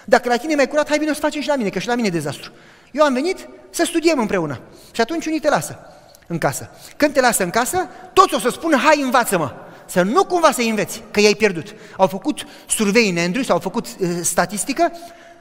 dacă la tine e mai curat, hai bine să facem și la mine, că și la mine e dezastru. Eu am venit să studiem împreună. Și atunci unii te lasă în casă. Când te lasă în casă, toți o să spună, hai, învață-mă. Să nu cumva să înveți, că i-ai pierdut. Au făcut survei în Andrews, au făcut uh, statistică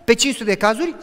pe 500 de cazuri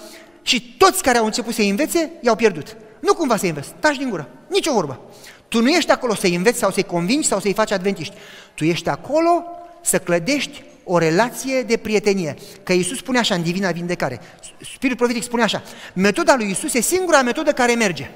și toți care au început să învețe, i-au pierdut. Nu cumva să înveți, taci din gură, nici o vorbă. Tu nu ești acolo să înveți sau să-i convingi sau să-i faci adventiști. Tu ești acolo să clădești o relație de prietenie. Că Iisus spune așa în Divina Vindecare. Spiritul profetic spune așa. Metoda lui Iisus e singura metodă care merge.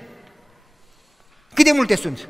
Cât de multe sunt?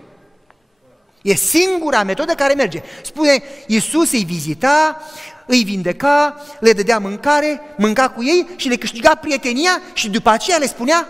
E singura metodă care merge. Spune, Iisus îi vizita, îi vindeca, le dădea mâncare, mânca cu ei și le câștiga prietenia și după aceea le spunea,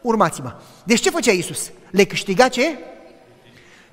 urmați-mă. Deci ce făcea Iisus? Le câștiga ce?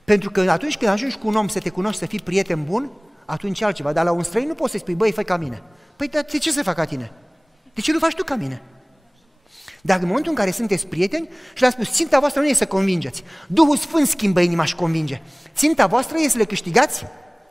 Pentru că atunci când ajungi cu un om să te cunoști, să fii prieten bun, atunci altceva. Dar la un străin nu poți să-i spui, băi, fă ca mine. Păi, dar de ce să fac ca tine? De ce nu faci tu ca mine? Dar în momentul în care sunteți prieteni și le-am spus, ținta voastră nu e să convingeți. Duhul Sfânt schimbă inima și convinge. Ținta voastră e să le câștigați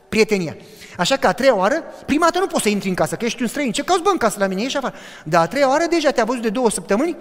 prietenia. Așa că a treia oară, prima dată nu poți să intri în casă, că ești un străin. Ce cauți bă în casă la mine? Ești afară. Dar a treia oară deja te-a văzut de două săptămâni,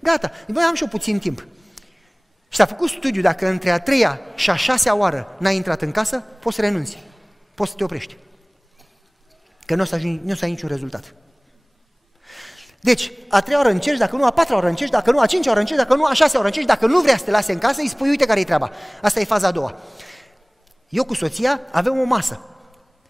gata. Băi, am și eu puțin timp. Și s-a făcut studiu, dacă între a treia și a șasea oară n-ai intrat în casă, poți să renunți poți să te oprești. Că nu o să, ajungi, nu o să ai niciun rezultat. Deci, a treia oră încerci, dacă nu, a patra oră încerci, dacă nu, a cincea oră încerci, dacă nu, a șasea oră încerci, dacă nu vrea să te lase în casă, îi spui, uite care e treaba. Asta e faza a doua. Eu cu soția avem o masă.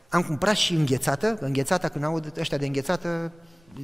Am cumpărat și înghețată, înghețată, când aud ăștia de înghețată,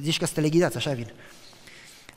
zici că să te așa vin.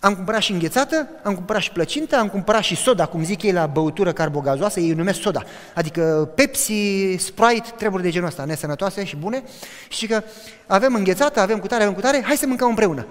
Am cumpărat și înghețată, am cumpărat și plăcintă, am cumpărat și soda, cum zic ei la băutură carbogazoasă, ei numesc soda. Adică Pepsi, Sprite, treburi de genul ăsta, nesănătoase și bune. Și că avem înghețată, avem cutare, avem cutare, hai să mâncăm împreună.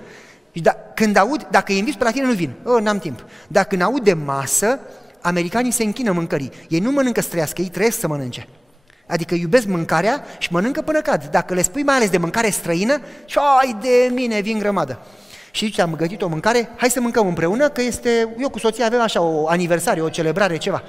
Și da, când aud, dacă îi inviți pe la tine, nu vin. Oh, n-am timp. Dar când aud de masă, americanii se închină mâncării. Ei nu mănâncă să trăiască, ei trăiesc să mănânce. Adică iubesc mâncarea și mănâncă până cad. Dacă le spui mai ales de mâncare străină, și ai de mine, vin grămadă și zice, am gătit o mâncare, hai să mâncăm împreună, că este, eu cu soția avem așa o aniversare, o celebrare, ceva.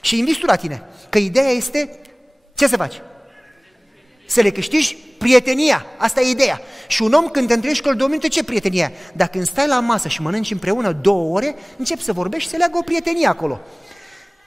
Și invit tu la tine, că ideea este, ce să faci? Să le câștigi prietenia, asta e ideea. Și un om când te întrebi că domnule, ce prietenia? Dacă când stai la masă și mănânci împreună două ore, începi să vorbești și să leagă o prietenie acolo.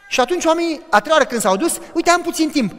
Și atunci oamenii, a treia oară când s-au dus, uite, am puțin timp,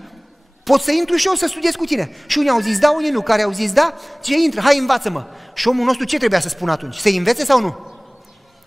Pot să intru și eu să studiez cu tine. Și unii au zis da, unii nu. Care au zis da, ce intră, hai învață-mă. Și șomul nostru ce trebuia să spună atunci? Să învețe sau nu?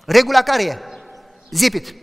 Regula care e? Zipit.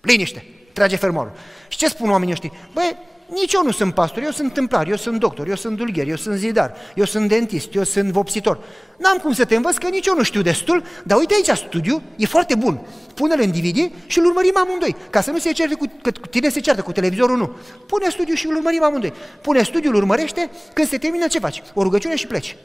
Liniște. Trage fermorul. Și ce spun oamenii ăștia? Băi, Nici eu nu sunt pastor, eu sunt templar, eu sunt doctor, eu sunt dulgher, eu sunt zidar, eu sunt dentist, eu sunt vopsitor. N-am cum să te învăț că nici eu nu știu destul, dar uite aici studiu, e foarte bun. Pune-l în DVD și îl urmărim amândoi, ca să nu se certe cu, că tine se ceartă cu televizorul, nu. Pune studiu și îl urmărim amândoi. Pune studiul, îl urmărește, când se termină ce faci? O rugăciune și pleci.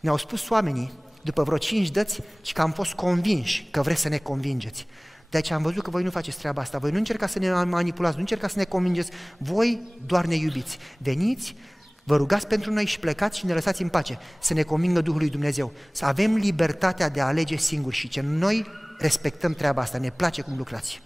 Ne-au spus oamenii, după vreo cinci dăți, și că am fost convinși că vreți să ne convingeți. De aceea am văzut că voi nu faceți treaba asta, voi nu încercați să ne manipulați, nu încercați să ne convingeți, voi doar ne iubiți. Veniți, vă rugați pentru noi și plecați și ne lăsați în pace, să ne convingă Duhul lui Dumnezeu, să avem libertatea de a alege singuri și ce noi respectăm treaba asta, ne place cum lucrați.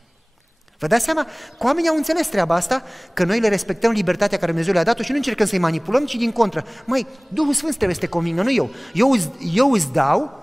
Vă dați seama? Cu oamenii au înțeles treaba asta, că noi le respectăm libertatea care Dumnezeu le-a dat-o și nu încercăm să-i manipulăm, ci din contră. Măi, Duhul Sfânt trebuie să te convingă, nu eu. Eu, eu îți dau,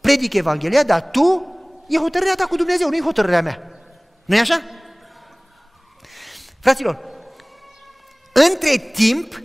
predic Evanghelia, dar tu E hotărârea ta cu Dumnezeu, nu e hotărârea mea. nu e așa? Fraților, între timp,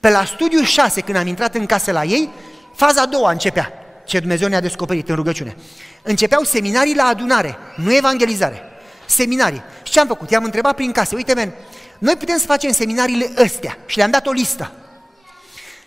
pe la studiu 6, când am intrat în casă la ei, faza a doua începea, ce Dumnezeu ne-a descoperit în rugăciune. Începeau seminarii la adunare, nu evangelizare. Seminarii. Și ce am făcut? I-am întrebat prin casă, uite men, noi putem să facem seminariile astea și le-am dat o listă.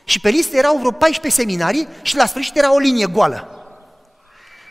Și pe listă erau vreo 14 seminarii și la sfârșit era o linie goală.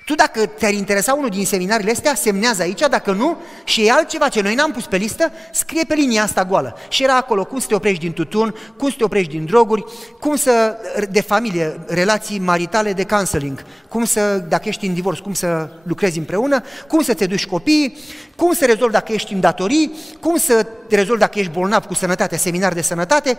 Tu dacă te-ar interesa unul din seminariile astea, semnează aici, dacă nu, și e altceva ce noi n-am pus pe listă, scrie pe linia asta goală. Și era acolo cum să te oprești din tutun, cum să te oprești din droguri, cum să, de familie, relații maritale de counseling, cum să, dacă ești în divorț, cum să lucrezi împreună, cum să te duci copiii, cum să rezolvi dacă ești în datorii, cum să te rezolvi dacă ești bolnav cu sănătate, seminar de sănătate,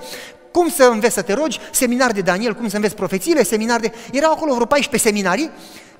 cum să înveți să te rogi, seminar de Daniel, cum să înveți profețiile, seminar de... Erau acolo vreo 14 seminarii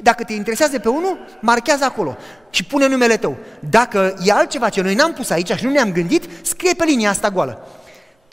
dacă te interesează pe unul, marchează acolo și pune numele tău. Dacă e altceva ce noi n-am pus aici și nu ne-am gândit, scrie pe linia asta goală.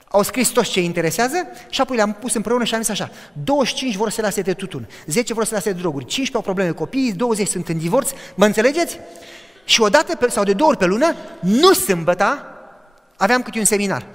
Au scris toți ce interesează și apoi le-am pus împreună și am zis așa, 25 vor să lase de tutun, 10 vor să lase de droguri, 15 au probleme cu copiii, 20 sunt în divorț, mă înțelegeți? Și odată pe, sau de două ori pe lună, nu sâmbăta, aveam câte un seminar.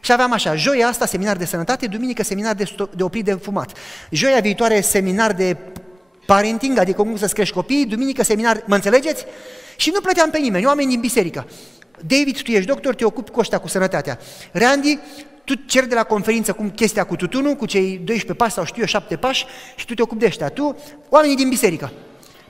Și aveam așa, joia asta seminar de sănătate, duminică seminar de, de oprit de fumat, joia viitoare seminar de parenting, adică cum să-ți crești copiii, duminică seminar, mă înțelegeți? Și nu plăteam pe nimeni, oameni din biserică. David, tu ești doctor, te ocupi cu ăștia, cu sănătatea. Randy, tu ceri de la conferință cum chestia cu tutunul, cu cei 12 pași sau știu eu 7 pași și tu te ocupi de ăștia. Tu, oamenii din biserică.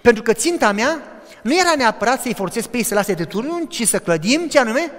Pentru că ținta mea nu era neapărat să-i forțez pe ei să lase de tutun, ci să clădim, ce anume?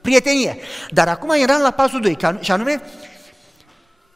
Prietenie. Dar acum eram la pasul 2, și anume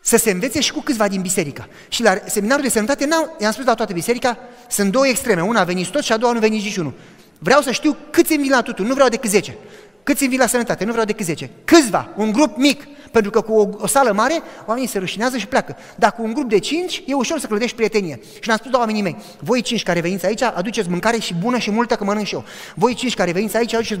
să se învețe și cu câțiva din biserică. Și la seminarul de sănătate, i-am spus la toată biserica, sunt două extreme, una a venit tot și a doua nu veniți niciunul. Vreau să știu câți îmi vin la tutun, nu vreau decât 10. Câți îmi vin la sănătate, nu vreau decât 10. Câțiva, un grup mic, pentru că cu o, o sală mare, oamenii se rușinează și pleacă. Dar cu un grup de 5, e ușor să clădești prietenie. Și ne-am spus la oamenii mei, voi 5 care veniți aici, aduceți mâncare și bună și multă că mănânc și eu. Voi 5 care veniți aici, aduceți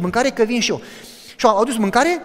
mâncare că vin și eu. Și au adus mâncare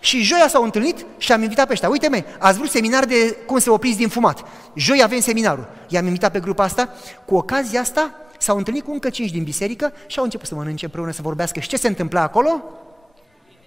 și joia s-au întâlnit și am invitat pe ăștia. Uite, mei, ați vrut seminar de cum să opriți din fumat. Joi avem seminarul. I-am invitat pe grupa asta. Cu ocazia asta s-au întâlnit cu încă cinci din biserică și au început să mănânce împreună, să vorbească. Și ce se întâmpla acolo?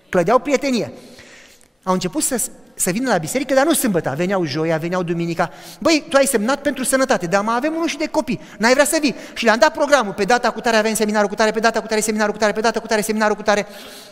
Clădeau prietenie. Au început să, să vină la biserică, dar nu sâmbătă, veneau joia, veneau duminica. Băi, tu ai semnat pentru sănătate, dar mai avem unul și de copii, n-ai vrea să vii. Și le-am dat programul, pe data cu tare avem seminarul cu tare, pe data cu tare seminarul cu tare, pe data cu tare seminarul cu tare.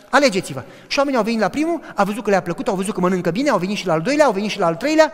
Alegeți-vă. Și oamenii au venit la primul, au văzut că le-a plăcut, au văzut că mănâncă bine, au venit și la al doilea, au venit și la al treilea.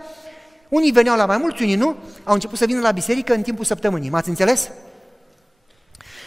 Unii veneau la mai mulți, unii nu, au început să vină la biserică în timpul săptămânii. M-ați înțeles?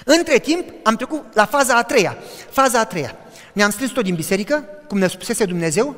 Între timp am trecut la faza a treia. Faza a treia. Ne-am strâns tot din biserică, cum ne spusese Dumnezeu,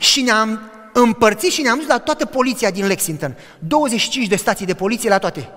și ne-am împărțit și ne-am dus la toată poliția din Lexington. 25 de stații de poliție la toate.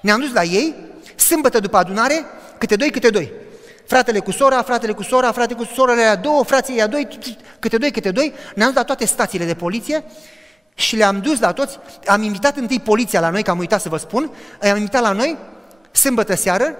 Ne-am dus la ei, sâmbătă după adunare, câte doi, câte doi. Fratele cu sora, fratele cu sora, fratele cu sorele a două, frații a doi, câte doi, câte doi. Ne-am dus la toate stațiile de poliție și le-am dus la toți. Am invitat întâi poliția la noi, că am uitat să vă spun. I-am invitat la noi, sâmbătă seară,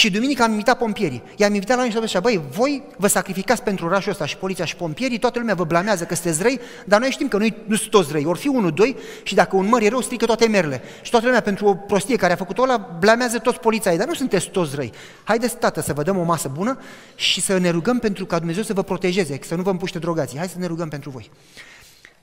și duminica am invitat pompierii. I-am invitat la noi și am băi, voi vă sacrificați pentru orașul ăsta și poliția și pompierii, toată lumea vă blamează că sunteți răi, dar noi știm că noi nu sunt toți răi, ori fi unul, doi și dacă un măr e rău, strică toate merele. Și toată lumea pentru o prostie care a făcut-o ăla, blamează toți poliția dar nu sunteți toți răi. Haideți, tată, să vă dăm o masă bună și să ne rugăm pentru ca Dumnezeu să vă protejeze, să nu vă împuște drogații. Hai să ne rugăm pentru voi.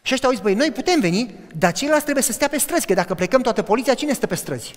Și ăștia au zis, băi, noi putem veni, dar ceilalți trebuie să stea pe străzi, că dacă plecăm toată poliția, cine stă pe străzi?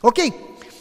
Ok,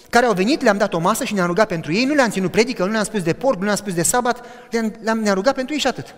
care au venit, le-am dat o masă și ne-am rugat pentru ei, nu le-am ținut predică, nu le-am spus de porc, nu le-am spus de sabat, le-am, ne-am rugat pentru ei și atât.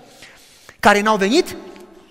Care n-au venit,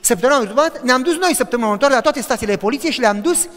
săptămâna următoare, ne-am dus noi săptămâna următoare la toate stațiile de poliție și le-am dus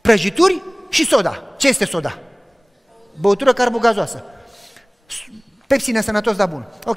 prăjituri și soda. Ce este soda? Băutură carbogazoasă. Pepsi nesănătos, dar bun. Ok.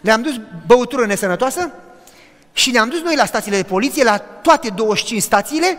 Le-am dus băutură nesănătoasă și ne-am dus noi la stațiile de poliție, la toate 25 stațiile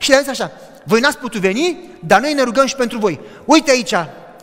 și le-am zis așa, voi n-ați putut veni, dar noi ne rugăm și pentru voi. Uite aici,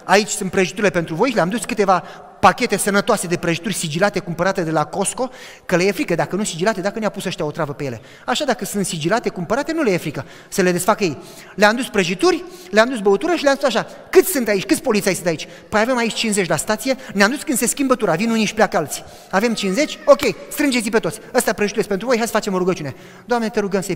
aici sunt prăjiturile pentru voi, le-am dus câteva pachete sănătoase de prăjituri sigilate cumpărate de la Costco, că le e frică, dacă nu sigilate, dacă ne-a pus ăștia o travă pe ele. Așa, dacă sunt sigilate, cumpărate, nu le e frică să le desfacă ei. Le-am dus prăjituri, le-am dus băutură și le-am dus așa. Cât sunt aici? Câți polițai sunt aici? Păi avem aici 50 la stație, ne-am dus când se schimbă tura, vin unii și pleacă alții. Avem 50? Ok, strângeți pe toți. Ăsta prăjituri pentru voi, hai să facem o rugăciune. Doamne, te rugăm să-i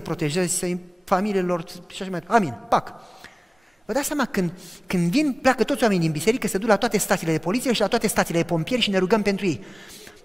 protejezi, să-i familiilor și așa mai Amin. Pac. Vă dați seama, când, când vin, pleacă toți oamenii din biserică, se duc la toate stațiile de poliție și la toate stațiile de pompieri și ne rugăm pentru ei.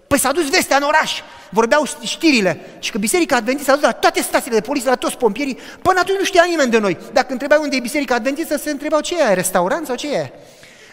Păi s-a dus vestea în oraș, vorbeau știrile și că Biserica Adventistă s-a dus la toate stațiile de poliție, la toți pompierii, până atunci nu știa nimeni de noi. Dacă întrebai unde e Biserica Adventistă, se întrebau ce e, restaurant sau ce e.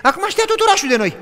Acum știa tot orașul de noi.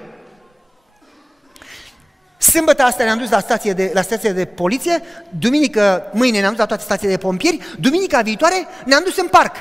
Sâmbătă asta ne-am dus la stație de, la stație de poliție, duminică, mâine ne-am dus la toate stațiile de pompieri, duminica viitoare ne-am dus în parc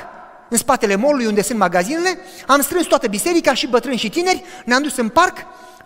în spatele molului unde sunt magazinele, am strâns toată biserica și bătrâni și tineri, ne-am dus în parc,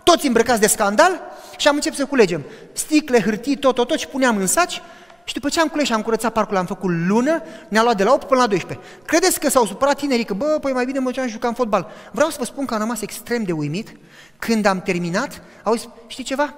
toți îmbrăcați de scandal și am început să culegem sticle, hârtii, tot, tot, tot și puneam în saci și după ce am cules și am curățat parcul, am făcut lună, ne-a luat de la 8 până la 12. Credeți că s-au supărat tinerii că, bă, păi mai bine mă duceam și jucam fotbal. Vreau să vă spun că am rămas extrem de uimit când am terminat, au zis, știi ceva?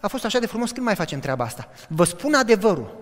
A fost așa de frumos, când mai facem treaba asta? Vă spun adevărul.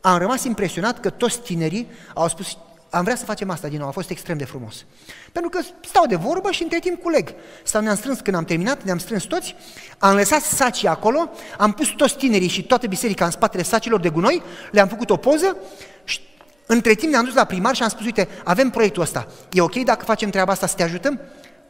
Am rămas impresionat că toți tinerii au spus, am vrea să facem asta din nou, a fost extrem de frumos. Pentru că stau de vorbă și între timp culeg. Sau ne-am strâns, când am terminat, ne-am strâns toți, am lăsat sacii acolo, am pus toți tinerii și toată biserica în spatele sacilor de gunoi, le-am făcut o poză și între timp ne-am dus la primar și am spus, uite, avem proiectul ăsta, e ok dacă facem treaba asta să te ajutăm?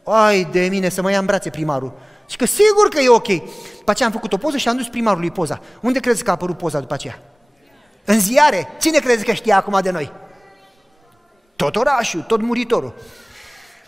Ai de mine să mă ia în brațe primarul. Și că sigur că e ok. După aceea am făcut o poză și am dus primarului poza. Unde crezi că a apărut poza după aceea? În ziare. Cine crezi că știa acum de noi? Tot orașul, tot muritorul.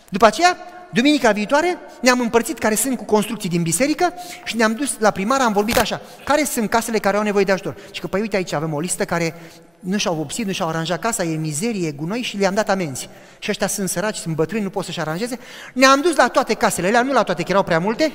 După aceea, duminica viitoare, ne-am împărțit care sunt cu construcții din biserică și ne-am dus la primar, am vorbit așa, care sunt casele care au nevoie de ajutor. Și că, păi uite aici avem o listă care nu și-au vopsit, nu și-au aranjat casa, e mizerie, e gunoi și le-am dat amenzi. Și ăștia sunt săraci, sunt bătrâni, nu pot să-și aranjeze. Ne-am dus la toate casele alea, nu la toate, că erau prea multe,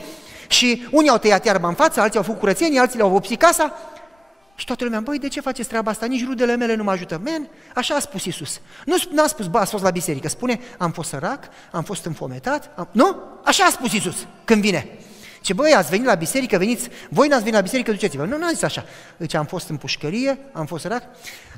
și unii au tăiat iarba în față, alții au făcut curățenie, alții le-au vopsit casa și toată lumea, băi, de ce faceți treaba asta? Nici rudele mele nu mă ajută. Men, așa a spus Isus. Nu a spus, bă, ați fost la biserică. Spune, am fost sărac, am fost înfometat. Am... Nu? Așa a spus Isus când vine. Ce băi, ați venit la biserică, veniți, voi n-ați venit la biserică, duceți-vă. Nu, nu a zis așa. Deci am fost în pușcărie, am fost sărac.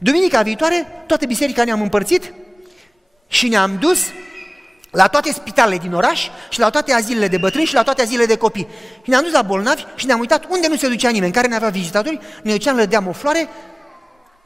Duminica viitoare, toată biserica ne-am împărțit și ne-am dus la toate spitalele din oraș și la toate azilele de bătrâni și la toate azilele de copii. Și ne-am dus la bolnavi și ne-am uitat unde nu se ducea nimeni, care nu avea vizitatori, ne duceam, le deam o floare,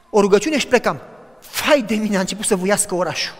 o rugăciune și plecam. Fai de mine, a început să vuiască orașul.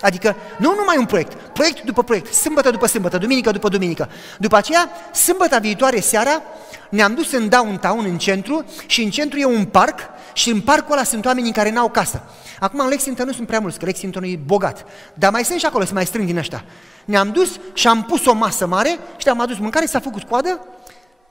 Adică nu numai un proiect, proiect după proiect, sâmbătă după sâmbătă, duminică după duminică. După aceea, sâmbătă viitoare seara, ne-am dus în downtown, în centru, și în centru e un parc și în parcul ăla sunt oamenii care n-au casă. Acum în Lexington nu sunt prea mulți, că Lexington e bogat, dar mai sunt și acolo, se mai strâng din ăștia. Ne-am dus și am pus o masă mare și am adus mâncare, s-a făcut coadă,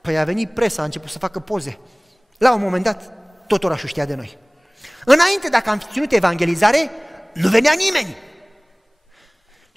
păi a venit presa, a început să facă poze. La un moment dat, tot orașul știa de noi. Înainte, dacă am ținut evangelizare, nu venea nimeni.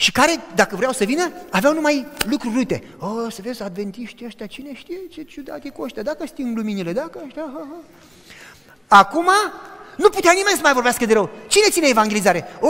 Și care, dacă vreau să vină, aveau numai lucruri, uite, oh, să vezi, adventiștii ăștia, cine știe ce ciudat e cu ăștia, dacă sting luminile, dacă ăștia, ha, ha. Acum, nu putea nimeni să mai vorbească de rău. Cine ține evangelizare? O,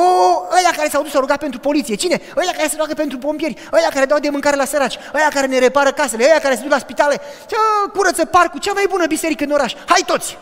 ăia care s-au dus să ruga pentru poliție. Cine? Ăia care se roagă pentru pompieri. Ăia care dau de mâncare la săraci. Ăia care ne repară casele. Ăia care se duc la spitale. Cea, curăță parcul. Cea mai bună biserică în oraș. Hai toți!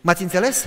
M-ați înțeles?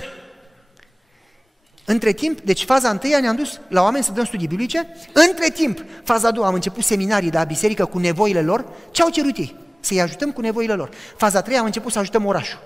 Între timp, deci faza întâia ne-am dus la oameni să dăm studii biblice, între timp, faza a doua am început seminarii de la biserică cu nevoile lor, ce au cerut ei? Să-i ajutăm cu nevoile lor. Faza a treia am început să ajutăm orașul.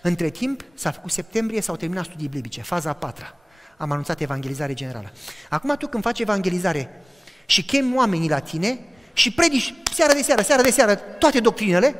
Între timp, s-a făcut septembrie, s-au terminat studii biblice, faza a patra. Am anunțat evangelizare generală. Acum tu când faci evangelizare și chemi oamenii la tine și predici seara de seară, seara de seară, toate doctrinele,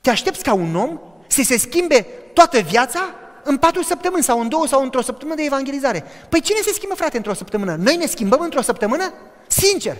te aștepți ca un om să se schimbe toată viața în patru săptămâni sau în două sau într-o săptămână de evangelizare. Păi cine se schimbă, frate, într-o săptămână? Noi ne schimbăm într-o săptămână? Sincer.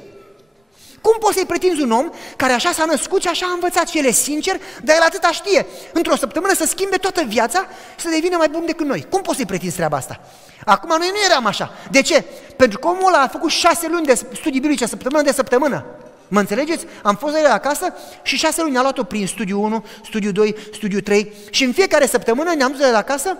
Cum poți să-i pretinzi un om care așa s-a născut și așa a învățat și el e sincer, dar el atâta știe, într-o săptămână să schimbe toată viața și să devină mai bun decât noi? Cum poți să-i pretinzi treaba asta? Acum noi nu eram așa. De ce? Pentru că omul ăla a făcut șase luni de studii biblice, săptămână de săptămână. Mă înțelegeți? Am fost la el acasă și șase luni a luat-o prin studiu 1, studiu 2, studiu 3 și în fiecare săptămână ne-am dus de la acasă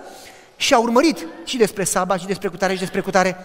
și a urmărit și despre sabat, și despre cutare, și despre cutare.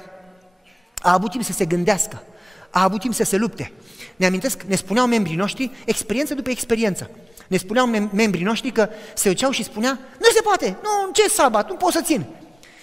A avut timp să se gândească, a avut timp să se lupte. Ne amintesc, ne spuneau membrii noștri, experiență după experiență. Ne spuneau mem- membrii noștri că se duceau și spunea, nu se poate, nu, ce sabat, nu pot să țin.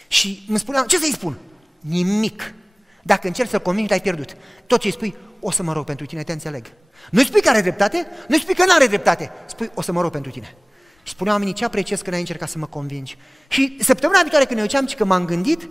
Și îmi spuneam, ce să-i spun? Nimic. Dacă încerci să convingi, l-ai pierdut. Tot ce îi spui, o să mă rog pentru tine, te înțeleg. Nu spui că are dreptate, nu spui că nu are dreptate, spui, o să mă rog pentru tine. Și spuneau oamenii, ce apreciez că n-ai încercat să mă convingi. Și săptămâna viitoare când ne duceam, că m-am gândit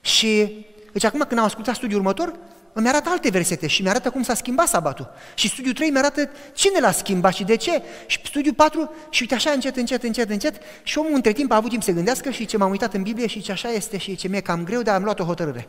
și deci acum când am ascultat studiul următor, îmi arată alte versete și mi-arată cum s-a schimbat sabatul. Și studiul 3 mi-arată cine l-a schimbat și de ce. Și studiul 4 și uite așa încet, încet, încet, încet și omul între timp a avut timp să gândească și ce m-am uitat în Biblie și ce așa este și ce mi-e cam greu, dar am luat o hotărâre.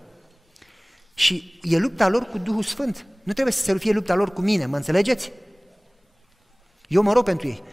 Și e lupta lor cu Duhul Sfânt. Nu trebuie să se fie lupta lor cu mine, mă înțelegeți? Eu mă rog pentru ei.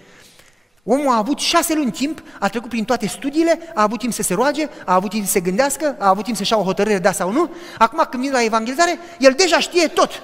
Omul a avut șase luni timp, a trecut prin toate studiile, a avut timp să se roage, a avut timp să se gândească, a avut timp să-și ia o hotărâre, da sau nu. Acum când vine la evangelizare, el deja știe tot.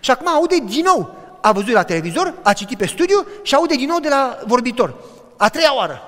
Și acum aude din nou. A văzut la televizor, a citit pe studiu și aude din nou de la vorbitor. A treia oară.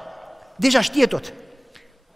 Deja știe tot.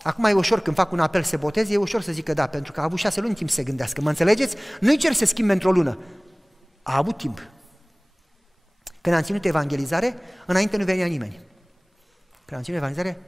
Acum e ușor, când fac un apel să se boteze, e ușor să zică da, pentru că a avut șase luni timp să se gândească. Mă înțelegeți? Nu-i cer să schimbe într-o lună. A avut timp. Când am ținut evangelizare, înainte nu venea nimeni. Când am ținut evangelizare,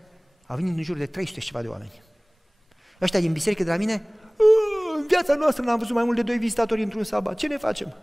a venit în jur de 300 ceva de oameni. Ăștia din biserică de la mine, în viața noastră n-am văzut mai mult de doi vizitatori într-un sabat. Ce ne facem?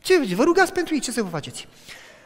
Ce, vă rugați pentru ei, ce să vă faceți?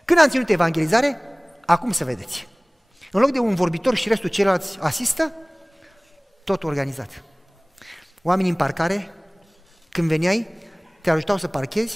Când am ținut evangelizare, acum să vedeți. În loc de un vorbitor și restul ceilalți asistă, tot organizat. Oamenii în parcare, când veneai, te ajutau să parchezi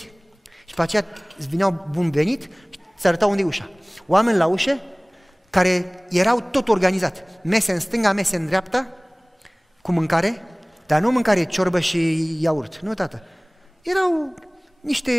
și după aceea îți vineau bun venit și ți arătau unde e ușa. Oameni la ușă care erau tot organizat. Mese în stânga, mese în dreapta, cu mâncare, dar nu mâncare ciorbă și iaurt. Nu, tată. Erau niște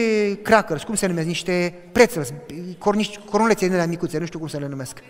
crackers, cum se numesc, niște pretzels, cornulețe de la micuțe, nu știu cum să le numesc.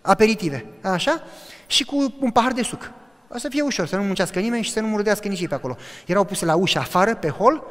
Aperitive, așa? Și cu un pahar de suc. O să fie ușor, să nu muncească nimeni și să nu murdească nici ei pe acolo. Erau puse la ușă afară, pe hol,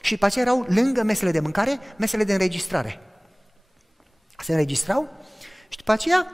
și după aceea erau lângă mesele de mâncare, mesele de înregistrare. Se înregistrau și după aceea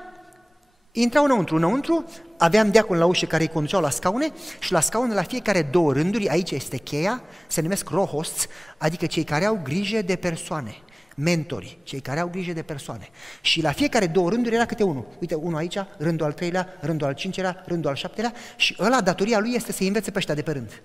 intrau înăuntru. Înăuntru aveam deacon la ușă care îi conduceau la scaune și la scaune la fiecare două rânduri, aici este cheia, se numesc rohosts, adică cei care au grijă de persoane mentori, cei care au grijă de persoane. Și la fiecare două rânduri era câte unul. Uite, unul aici, rândul al treilea, rândul al cincelea, rândul al șaptelea și ăla, datoria lui este să învețe pe ăștia de pe rând.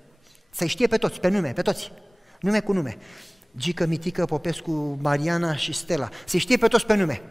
Să-i știe pe toți, pe nume, pe toți. Nume cu nume. Gică, Mitică, Popescu, Mariana și Stella. Să știe pe toți pe nume.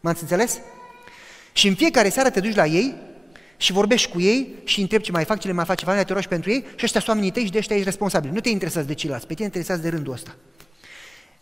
M-ați înțeles? Și în fiecare seară te duci la ei și vorbești cu ei și întrebi ce mai fac, ce le mai face familia, te rogi pentru ei și ăștia sunt oamenii tăi și de ăștia ești responsabil. Nu te interesează de ceilalți, pe tine interesează de rândul ăsta.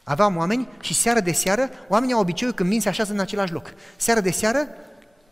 Aveam oameni și seară de seară, oamenii au obiceiul când vin se așează în același loc. Seară de seară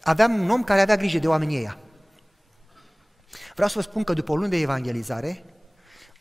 aveam un om care avea grijă de oamenii ăia. Vreau să vă spun că după o lună de evangelizare,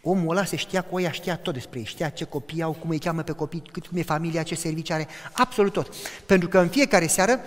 omul ăla se știa cu ăia, știa tot despre ei, știa ce copii au, cum îi cheamă pe copii, cât cum e familia, ce servicii are, absolut tot. Pentru că în fiecare seară,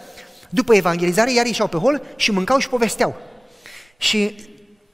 după evangelizare, iar ieșeau pe hol și mâncau și povesteau. Și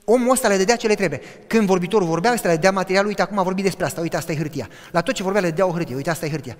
Omul ăsta le dădea ce le trebuie. Când vorbitorul vorbea, ăsta le dădea materialul, uite, acum a vorbit despre asta, uite, asta e hârtia. La tot ce vorbea le dădea o hârtie, uite, asta e hârtia.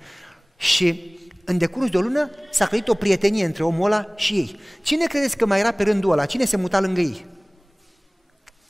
Și în decurs de o lună s-a clădit o prietenie între omul ăla și ei. Cine credeți că mai era pe rândul ăla? Cine se muta lângă ei?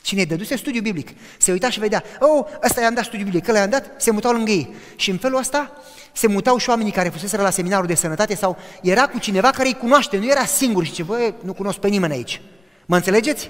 Cine îi dăduse studiu biblic, se uita și vedea, oh, ăsta i-am dat studiu biblic, că l-am dat, se mutau lângă ei. Și în felul ăsta se mutau și oamenii care fuseseră la seminarul de sănătate sau era cu cineva care îi cunoaște, nu era singur și ce, bă, nu cunosc pe nimeni aici. Mă înțelegeți?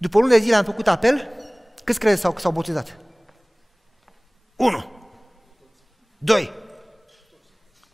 După o lună de zile am făcut apel, câți credeți s-au, s-au botezat? Unu. Doi.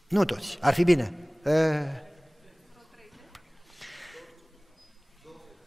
Nu toți, ar fi bine. E...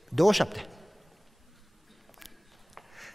27.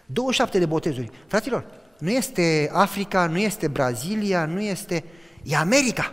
27 de botezuri. Fraților, nu este Africa, nu este Brazilia, nu este... E America.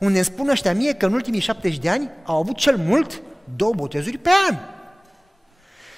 Unde îmi spun ăștia mie că în ultimii 70 de ani au avut cel mult două botezuri pe an.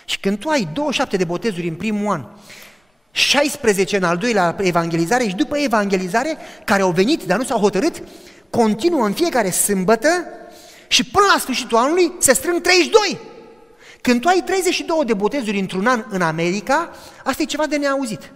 Și când tu ai 27 de botezuri în primul an, 16 în al doilea evangelizare și după evangelizare, care au venit, dar nu s-au hotărât, continuă în fiecare sâmbătă și până la sfârșitul anului se strâng 32. Când tu ai 32 de botezuri într-un an în America, asta e ceva de neauzit.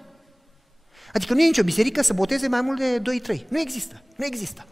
Adică nu e nicio biserică să boteze mai mult de 2-3. Nu există. Nu există.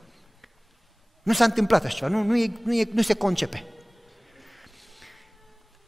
Nu s-a întâmplat așa ceva. Nu, nu, e, nu, e, nu se concepe.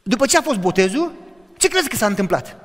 După ce a fost botezul, ce crezi că s-a întâmplat?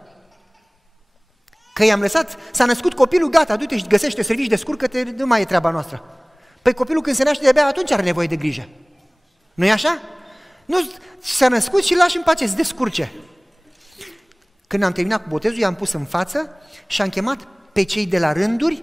Că i-am lăsat, s-a născut copilul, gata, du-te și găsește servici, descurcă-te, nu mai e treaba noastră. Păi copilul când se naște de-abia atunci are nevoie de grijă. nu e așa? Nu, s-a născut și lași în pace, să descurce. Când am terminat cu botezul, i-am pus în față și am chemat pe cei de la rânduri,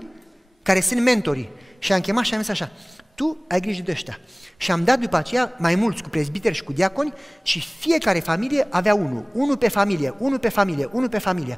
care sunt mentorii. Și am chemat și am zis așa, tu ai grijă de ăștia. Și am dat după aceea mai mulți cu prezbiteri și cu diaconi și fiecare familie avea unul. Unul pe familie, unul pe familie, unul pe familie.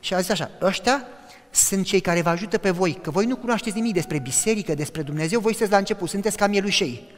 Și a zis așa, ăștia sunt cei care vă ajută pe voi, că voi nu cunoașteți nimic despre biserică, despre Dumnezeu, voi sunteți la început, sunteți ca mielușei.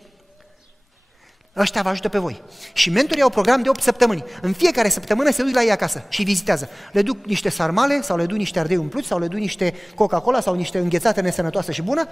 Ăștia vă ajută pe voi. Și mentorii au program de 8 săptămâni. În fiecare săptămână se duc la ei acasă și vizitează. Le duc niște sarmale sau le duc niște ardei umpluți sau le duc niște Coca-Cola sau niște înghețată nesănătoasă și bună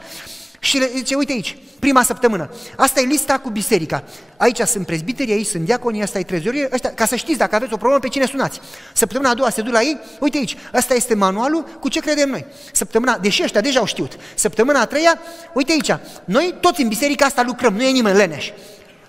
și le zice, uite aici, prima săptămână. Asta e lista cu biserica. Aici sunt prezbiterii, aici sunt diaconii, asta e trezorie, ăștia, ca să știți dacă aveți o problemă pe cine sunați. Săptămâna a doua se duc la ei, uite aici, asta este manualul cu ce credem noi. Săptămâna, deși ăștia deja au știut. Săptămâna a treia, uite aici, noi toți în biserica asta lucrăm, nu e nimeni leneș.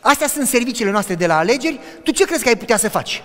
Astea sunt serviciile noastre de la alegeri, tu ce crezi că ai putea să faci?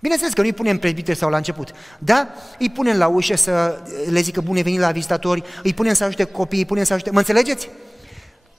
Bineînțeles că nu îi punem prezbiteri sau la început, da? Îi punem la ușă să le zică bune venit la vizitatori, îi punem să ajute copiii, îi punem să ajute... Mă înțelegeți?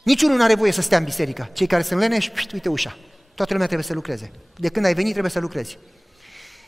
Niciunul nu are voie să stea în biserică. Cei care sunt leneși, pșt, uite ușa. Toată lumea trebuie să lucreze. De când ai venit trebuie să lucrezi.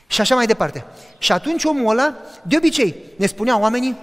Și așa mai departe. Și atunci omul ăla, de obicei, ne spuneau oamenii,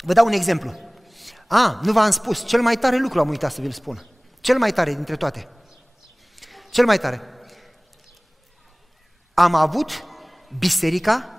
vă dau un exemplu. A, nu v-am spus, cel mai tare lucru am uitat să vi-l spun. Cel mai tare dintre toate. Cel mai tare. Am avut biserica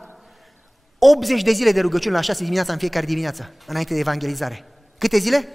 80 de zile de rugăciune la 6 dimineața în fiecare dimineață, înainte de evangelizare. Câte zile?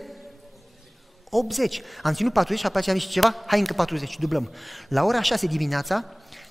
80. Am ținut 40 și apoi am zis ceva, hai încă 40, dublăm. La ora 6 dimineața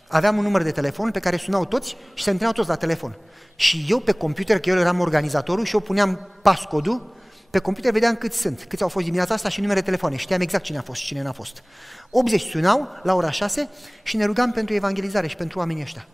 aveam un număr de telefon pe care sunau toți și se întâlneau toți la telefon. Și eu pe computer, că eu eram organizatorul și eu puneam pascodul pe computer vedeam câți sunt, câți au fost dimineața asta și numere de telefoane. Știam exact cine a fost și cine n-a fost. 80 sunau la ora 6 și ne rugam pentru evangelizare și pentru oamenii ăștia.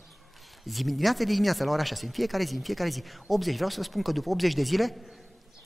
Zi, dimineața de dimineața la ora 6, în fiecare zi, în fiecare zi. 80, vreau să vă spun că după 80 de zile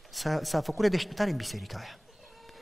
s-a, s-a făcut redeșteptare în biserica aia.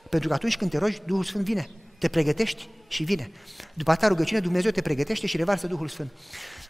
Pentru că atunci când te rogi, Duhul Sfânt vine. Te pregătești și vine. După atâta rugăciune, Dumnezeu te pregătește și revarsă Duhul Sfânt.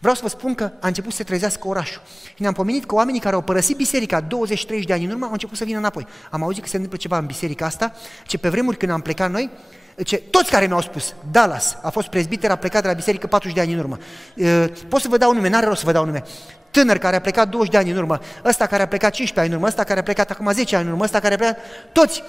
Vreau să vă spun că a început să se trezească orașul. Și ne-am pomenit că oamenii care au părăsit biserica 23 de ani în urmă au început să vină înapoi. Am auzit că se întâmplă ceva în biserica asta, ce pe vremuri când am plecat noi, ce, toți care ne-au spus, Dallas a fost prezbiter, a plecat de la biserică 40 de ani în urmă. Pot să vă dau nume, n-are rost să vă dau nume. Tânăr care a plecat 20 de ani în urmă, ăsta care a plecat 15 ani în urmă, ăsta care a plecat acum 10 ani în urmă, ăsta care a plecat... Toți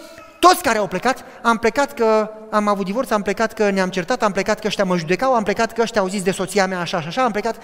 toți care au plecat, am plecat că am avut divorț, am plecat că ne-am certat, am plecat că ăștia mă judecau, am plecat că ăștia au zis de soția mea așa și așa, am plecat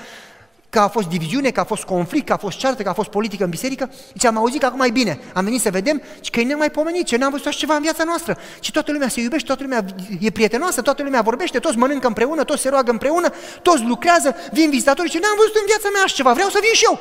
că a fost diviziune, că a fost conflict, că a fost ceartă, că a fost politică în biserică. Deci am auzit că acum e bine. Am venit să vedem și că e nemai pomenit, ce n-am văzut așa ceva în viața noastră. Și toată lumea se iubește, toată lumea e prietenoasă, toată lumea vorbește, toți mănâncă împreună, toți se roagă împreună, toți lucrează, vin vizitatori și n-am văzut în viața mea așa ceva, vreau să vin și eu.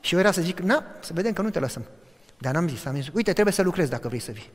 Și eu era să zic, na, să vedem că nu te lăsăm. Dar n-am zis, am zis, uite, trebuie să lucrezi dacă vrei să vii.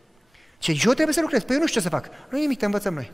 Ce eu trebuie să lucrez? Păi eu nu știu ce să fac. Nu nimic, te învățăm noi.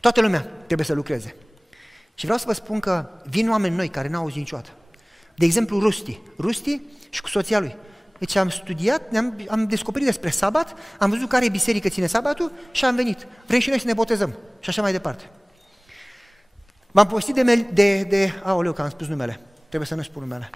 Toată lumea trebuie să lucreze. Și vreau să vă spun că vin oameni noi care n-au auzit niciodată. De exemplu, Rusti. Rusti și cu soția lui. Deci am studiat, am, am descoperit despre sabat, am văzut care biserică ține sabatul și am venit. Vrei și noi să ne botezăm. Și așa mai departe. V-am povestit de, de, de... Aoleu, că am spus numele. Trebuie să nu spun numele.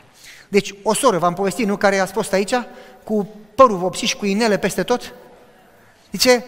Deci, o soră, v-am povestit, nu, care a fost aici, cu părul vopsit și cu inele peste tot? Zice,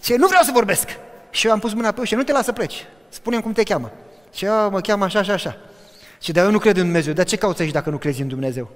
zice, nu vreau să vorbesc. Și eu am pus mâna pe ușă, nu te las să pleci. spune cum te cheamă. Și eu mă cheamă așa și așa. Și dar eu nu cred în Dumnezeu. Dar ce cauți aici dacă nu crezi în Dumnezeu?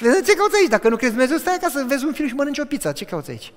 De ce cauți aici? Dacă nu crezi în Dumnezeu, stai ca să vezi un film și mănânci o pizza. Ce cauți aici?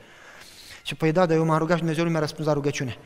Și păi da, dar eu m-am rugat și Dumnezeu nu mi-a răspuns la rugăciune.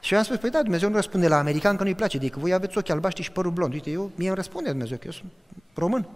Și eu am spus, păi da, Dumnezeu nu răspunde la american că nu-i place, de că voi aveți ochi albaștri și părul blond. Uite, eu, mie îmi răspunde Dumnezeu, că eu sunt român.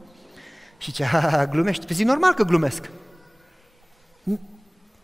Și ce, ha, glumești? Păi zi normal că glumesc.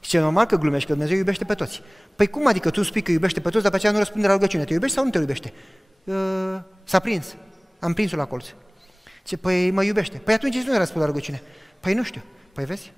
Și ce normal că glumești, că Dumnezeu iubește pe toți. Păi cum adică tu spui că iubește pe toți, dar pe aceea nu răspunde la rugăciune? Te iubești sau nu te iubește? Uh, S-a prins. Am prins-o la colț. Ce, păi mă iubește. Păi atunci nu era răspuns la rugăciune. Păi nu știu. Păi vezi?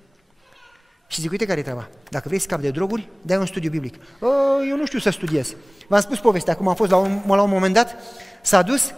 Și zic, uite care e treaba. Dacă vrei să scapi de droguri, dai un studiu biblic. O, eu nu știu să studiez. V-am spus povestea, acum am fost la un, la un moment dat, s-a dus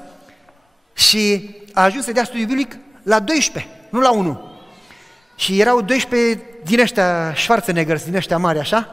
și a ajuns să dea studiu biblic la 12, nu la 1. Și erau 12 din ăștia Schwarzenegger, din ăștia mari așa,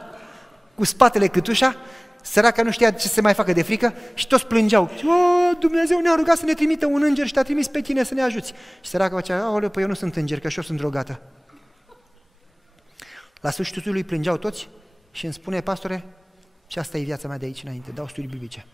cu spatele cât ușa, săraca nu știa ce să mai facă de frică și toți plângeau. O, Dumnezeu ne-a rugat să ne trimită un înger și te-a trimis pe tine să ne ajuți. Și săraca facea, aoleu, păi eu nu sunt înger, că și eu sunt drogată. La sfârșitul studiului plângeau toți și îmi spune, pastore, și asta e viața mea de aici înainte, dau studii biblice.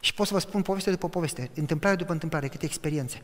Și pot să vă spun poveste după poveste, întâmplare după întâmplare, câte experiențe.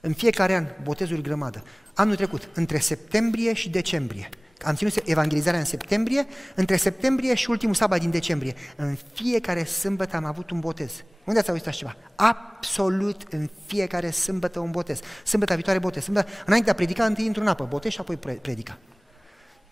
În fiecare an, botezuri grămadă. Anul trecut, între septembrie și decembrie, am ținut evangelizarea în septembrie, între septembrie și ultimul sabat din decembrie. În fiecare sâmbătă am avut un botez. Unde ați auzit așa ceva? Absolut în fiecare sâmbătă un botez. Sâmbătă viitoare botez. Sâmbătă, înainte de a predica, întâi într-un apă, botez și apoi predica.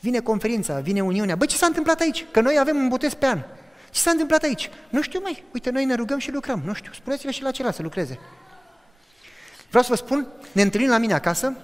Vine conferința, vine Uniunea. Băi, ce s-a întâmplat aici? Că noi avem un botez pe an. Ce s-a întâmplat aici? Nu știu mai. Uite, noi ne rugăm și lucrăm. Nu știu. Spuneți-le și la celălalt să lucreze. Vreau să vă spun, ne întâlnim la mine acasă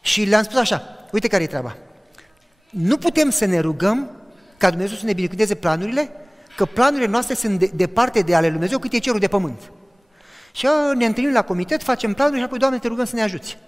și le-am spus așa, uite care e treaba. Nu putem să ne rugăm ca Dumnezeu să ne binecuvânteze planurile, că planurile noastre sunt de, departe de ale Lui Dumnezeu cât e cerul de pământ. Și ne întâlnim la comitet, facem planuri și apoi, Doamne, te rugăm să ne ajuți.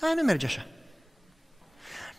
Aia nu merge așa.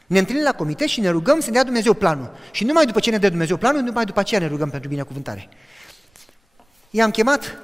Ne întâlnim la comitet și ne rugăm să ne dea Dumnezeu planul. Și numai după ce ne dă Dumnezeu planul, numai după aceea ne rugăm pentru binecuvântare. I-am chemat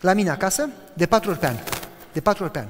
la mine acasă de patru ori pe an. De patru ori pe an.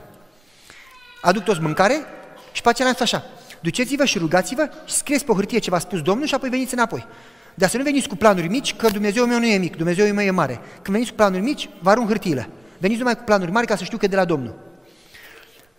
Aduc toți mâncare și pe aceea așa. Duceți-vă și rugați-vă și scrieți pe o hârtie ce v-a spus Domnul și apoi veniți înapoi. Dar să nu veniți cu planuri mici, că Dumnezeu meu nu e mic, Dumnezeu meu e mare. Când veniți cu planuri mici, vă arunc hârtiile. Veniți numai cu planuri mari ca să știu că e de la Domnul.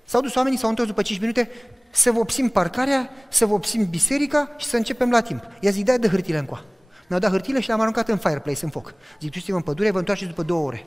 S-au dus oamenii, s-au întors după 5 minute, să vopsim parcarea, să vopsim biserica și să începem la timp. I-a zis, dai de hârtile încoa. Mi-au dat hârtile și le-am aruncat în fireplace, în foc. Zic, duceți-vă în pădure, vă întoarceți după două ore.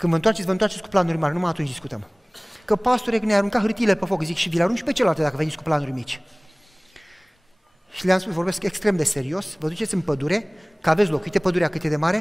Când vă întoarceți, vă întoarceți cu planuri mari, numai atunci discutăm. Că pastore, ne-a aruncat hârtiile pe foc, zic, și vi le arunc și pe celelalte dacă veniți cu planuri mici. Și le-am spus, vorbesc extrem de serios, vă duceți în pădure, că aveți loc, uite pădurea cât e de mare,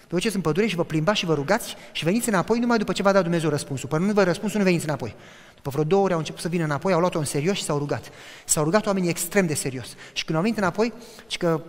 vă duceți în pădure și vă plimbați și vă rugați și veniți înapoi numai după ce v-a dat Dumnezeu răspunsul. Până nu vă răspunsul, nu veniți înapoi. După vreo două ore au început să vină înapoi, au luat-o în serios și s-au rugat. S-au rugat oamenii extrem de serios. Și când au venit înapoi, și că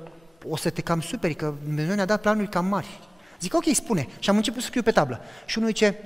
o să te cam superi, că Dumnezeu ne-a dat planuri cam mari. Zic, ok, spune. Și am început să scriu pe tablă. Și unul zice,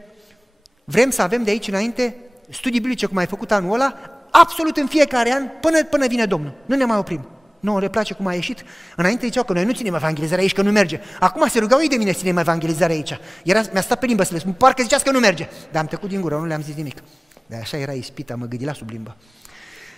vrem să avem de aici înainte studii biblice, cum ai făcut anul ăla, absolut în fiecare an, până, până vine Domnul. Nu ne mai oprim. Nu, le place cum a ieșit. Înainte ziceau că noi nu ținem evangelizarea aici, că nu merge. Acum se rugau ei de mine să ținem evangelizarea aici. Era, mi-a stat pe limbă să le spun, parcă ziceați că nu merge. Dar am trecut din gură, nu le-am zis nimic. Dar așa era ispita, mă gâdi la sub limbă.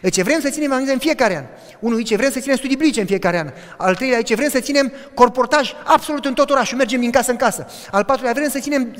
Deci vrem să ținem evanghelia în fiecare an. Unul zice, vrem să ținem studii biblice în fiecare an. Al treilea zice, vrem să ținem corportaj absolut în tot orașul, mergem din casă în casă. Al patrulea, vrem să ținem 10-12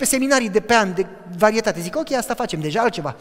seminarii de pe an de varietate. Zic, ok, asta facem, deja altceva.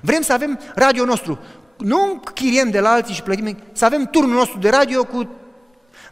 Vrem să avem radio nostru. Nu chiriem de la alții și plătim, să avem turnul nostru de radio cu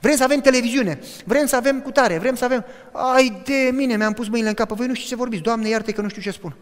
Vrem să avem televiziune, vrem să avem cutare, vrem să avem... Ai de mine, mi-am pus mâinile în cap, voi nu știu ce vorbiți, Doamne, iartă că nu știu ce spun.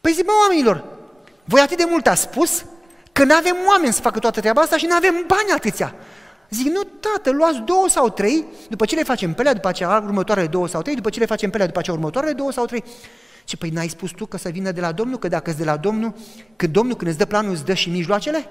Păi zic, mă, oamenilor, voi atât de mult a spus Că nu avem oameni să facă toată treaba asta și nu avem bani atâția. Zic, nu, tată, luați două sau trei, după ce le facem pe alea, după aceea următoarele două sau trei, după ce le facem pe alea, după aceea următoarele două sau trei. Și păi n-ai spus tu că să vină de la Domnul, că dacă de la Domnul, că Domnul când îți dă planul îți dă și mijloacele?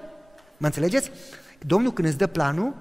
Mă înțelegeți? Domnul când îți dă planul,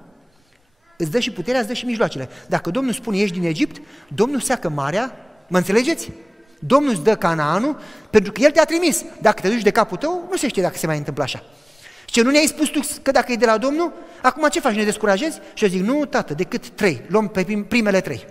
îți dă și puterea, îți dă și mijloacele. Dacă Domnul spune ești din Egipt, Domnul seacă marea, mă înțelegeți? Domnul îți dă Canaanul pentru că El te-a trimis. Dacă te duci de capul tău, nu se știe dacă se mai întâmplă așa. Ce nu ne-ai spus tu că dacă e de la Domnul, acum ce faci, ne descurajezi? Și eu zic, nu, tată, decât trei, luăm pe primele trei.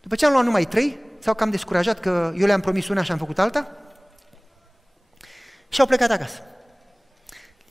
După ce am luat numai trei, s-au cam descurajat că eu le-am promis una și am făcut alta, și au plecat acasă.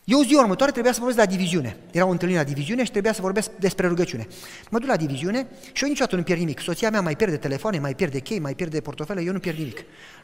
Eu ziua următoare trebuia să vorbesc la diviziune. Era o întâlnire la diviziune și trebuia să vorbesc despre rugăciune. Mă duc la diviziune și eu niciodată nu pierd nimic. Soția mea mai pierde telefoane, mai pierde chei, mai pierde portofele, eu nu pierd nimic.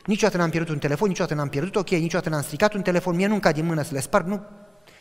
Niciodată n-am pierdut un telefon, niciodată n-am pierdut o cheie, niciodată n-am stricat un telefon, mie nu cad din mână să le sparg, nu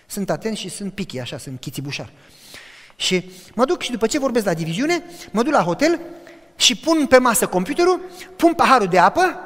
sunt atent și sunt pichi, așa, sunt chițibușar. Și mă duc și după ce vorbesc la diviziune, mă duc la hotel și pun pe masă computerul, pun paharul de apă,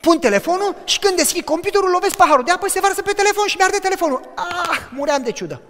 pun telefonul și când deschid computerul, lovesc paharul de apă, se varsă pe telefon și mi-arde telefonul. Ah, muream de ciudă.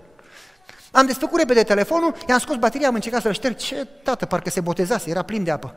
Am desfăcut repede telefonul, i-am scos bateria, am încercat să-l șterg. Ce tată, parcă se botezase, era plin de apă.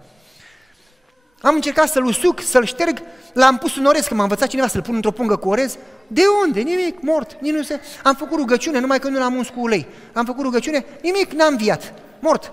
Am încercat să-l usuc, să-l șterg, l-am pus în orez, că m-a învățat cineva să-l pun într-o pungă cu orez. De unde? Nimic, mort. Nici nu se... Am făcut rugăciune, numai că nu l-am uns cu ulei. Am făcut rugăciune, nimic, n-am viat. Mort.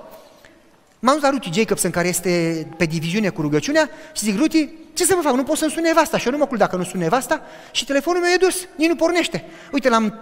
M-am dus la Ruti Jacobson, care este pe diviziune cu rugăciunea, și zic, Ruti, ce să mă fac? Nu pot să-mi sun nevasta și eu nu mă culc dacă nu sun nevasta și telefonul meu e dus, nici nu pornește. Uite, l-am,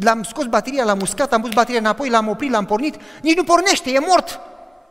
l-am scos bateria, l-am uscat, am pus bateria înapoi, l-am oprit, l-am pornit, nici nu pornește, e mort.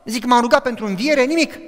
Zic, m-am rugat pentru înviere, nimic.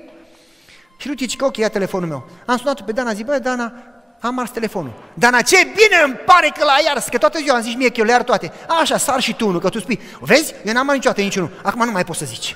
Și Ruti zice că ok, ia telefonul meu. Am sunat pe Dana, zic, băi, Dana, am ars telefonul. Dana, ce bine îmi pare că l-ai ars, că toată ziua am zis mie că eu le ar toate. Așa, sar și tu unul, că tu spui, vezi, eu n-am mai niciodată niciunul, acum nu mai poți să zici.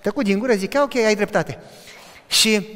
Tăcut din gură, zic, ok, ai dreptate. Și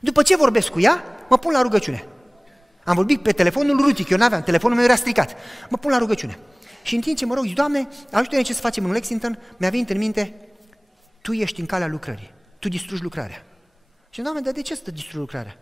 după ce vorbesc cu ea, mă pun la rugăciune. Am vorbit pe telefonul Rutic, eu n-aveam, telefonul meu era stricat. Mă pun la rugăciune. Și în timp ce mă rog, zic, Doamne, ajută-ne ce să facem în Lexington, mi-a venit în minte, Tu ești în calea lucrării, Tu distrugi lucrarea. Și Doamne, dar de ce să distrugi lucrarea?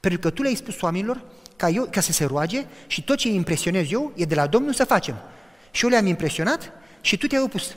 Pentru că Tu le-ai spus oamenilor ca, eu, ca să se roage și tot ce îi impresionez eu e de la Domnul să facem. Și eu le-am impresionat și Tu te-ai opus.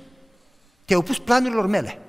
Te-ai opus planurilor mele.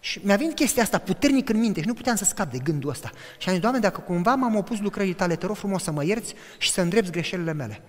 Și mi-a venit chestia asta puternic în minte și nu puteam să scap de gândul ăsta. Și am zis, Doamne, dacă cumva m-am opus lucrării tale, te rog frumos să mă ierți și să îndrepți greșelile mele.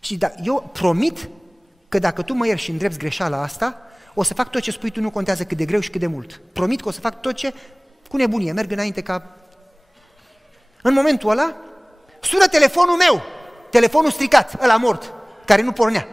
Și da, eu promit că dacă tu mă ierți și îndrepți greșeala asta, o să fac tot ce spui tu, nu contează cât de greu și cât de mult. Promit că o să fac tot ce cu nebunie, merg înainte ca... În momentul ăla, sună telefonul meu, telefonul stricat, ăla mort, care nu pornea.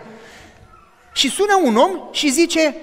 Și sună un om și zice,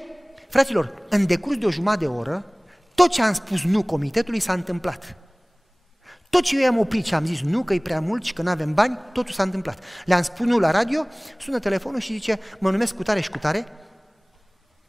Fraților, în decurs de o jumătate de oră, tot ce am spus nu comitetului s-a întâmplat. Tot ce eu am oprit și am zis nu, că e prea mult și că nu avem bani, totul s-a întâmplat. Le-am spus nu la radio, sună telefonul și zice, mă numesc cu tare și cu tare,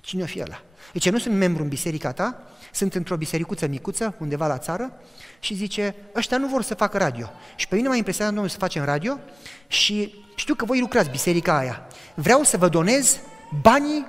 cine o fi ăla? Zice, nu sunt membru în biserica ta, sunt într-o bisericuță micuță, undeva la țară, și zice, ăștia nu vor să facă radio. Și pe mine m-a impresionat Domnul să facem radio și știu că voi lucrați biserica aia. Vreau să vă donez banii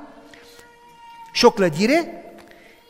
și o clădire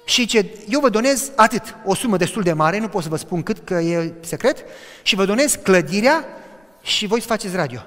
și ce eu vă donez atât, o sumă destul de mare, nu pot să vă spun cât, că e secret, și vă donez clădirea și voi să faceți radio.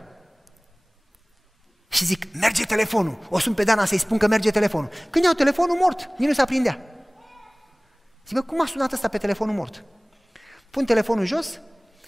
Și zic, merge telefonul. O sun pe Dana să-i spun că merge telefonul. Când iau telefonul mort, nici nu se aprindea. Zic, bă, cum a sunat ăsta pe telefonul mort? Pun telefonul jos,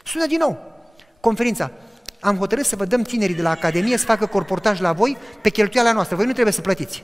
sună din nou. Conferința. Am hotărât să vă dăm tinerii de la Academie să facă corportaj la voi pe cheltuiala noastră. Voi nu trebuie să plătiți.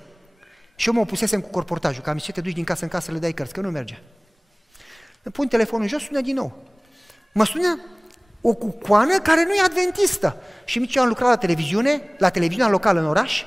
Și eu mă opusesem cu corportajul, că am zis, ce te duci din casă în casă, le dai cărți, că nu merge. Îmi pun telefonul jos, sună din nou. Mă sună o cucoană care nu e adventistă. Și nici eu am lucrat la televiziune, la televiziunea locală în oraș,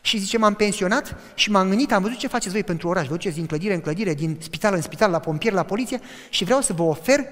și zice, m-am pensionat și m-am gândit, am văzut ce faceți voi pentru oraș, vă duceți din clădire în clădire, din spital în spital, la pompieri, la poliție și vreau să vă ofer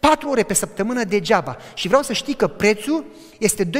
patru ore pe săptămână degeaba. Și vreau să știi că prețul este 12.000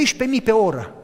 pe oră.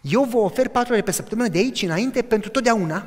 Eu vă ofer patru ore pe săptămână de aici înainte pentru totdeauna.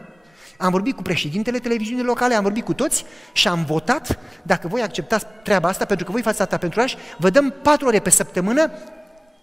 Am vorbit cu președintele televiziunii locale, am vorbit cu toți și am votat, dacă voi acceptați treaba asta, pentru că voi faceți asta pentru oraș, vă dăm patru ore pe săptămână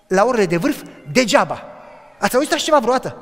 la orele de vârf degeaba. Ați auzit așa ceva vreodată?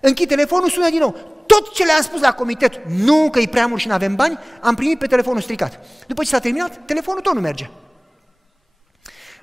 Închid telefonul, sună din nou. Tot ce le-am spus la comitet, nu că e prea mult și nu avem bani, am primit pe telefonul stricat. După ce s-a terminat, telefonul tot nu merge.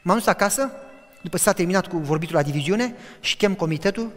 M-am dus acasă, după ce s-a terminat cu vorbitul la diviziune și chem comitetul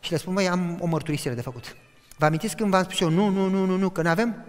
și le spun, măi, am o mărturisire de făcut. Vă amintiți când v-am spus eu, nu, nu, nu, nu, nu, că nu avem?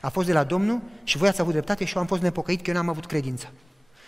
A fost de la Domnul și voi ați avut dreptate și eu am fost nepocăit că eu n-am avut credință.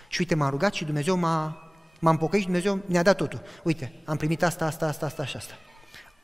Și uite, m-am rugat și Dumnezeu m-a, m-am pocăit și Dumnezeu ne-a dat totul. Uite, am primit asta, asta, asta, asta și asta.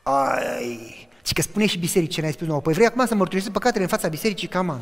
Ai! Și că spune și bisericii, ne-ai spus nouă, păi vrei acum să mărturisesc păcatele în fața bisericii, cam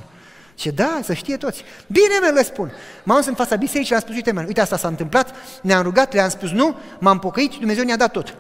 ce da, să știe toți. Bine, mă, le spun. M-am dus în fața bisericii, le-am spus, uite, man, uite, asta s-a întâmplat, ne-am rugat, le-am spus nu, m-am pocăit, Dumnezeu ne-a dat tot.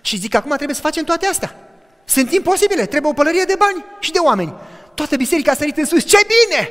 Și zic, acum trebuie să facem toate astea. Sunt imposibile, trebuie o pălărie de bani și de oameni. Toată biserica a sărit în sus, ce bine!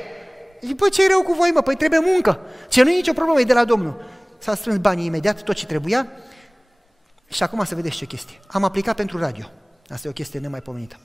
Zic, păi ce rău cu voi, mă, păi trebuie muncă. Ce nu e nicio problemă, e de la Domnul. S-a strâns banii imediat, tot ce trebuia. Și acum să vedeți ce chestie. Am aplicat pentru radio. Asta e o chestie nemaipomenită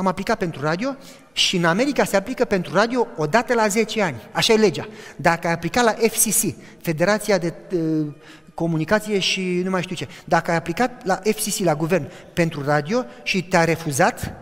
am aplicat pentru radio și în America se aplică pentru radio o dată la 10 ani. Așa e legea. Dacă ai aplicat la FCC, Federația de uh, Comunicație și nu mai știu ce, dacă ai aplicat la FCC, la guvern, pentru radio și te-a refuzat,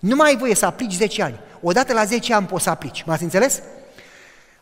nu mai ai voie să aplici 10 ani. Odată la 10 ani poți să aplici. M-ați înțeles?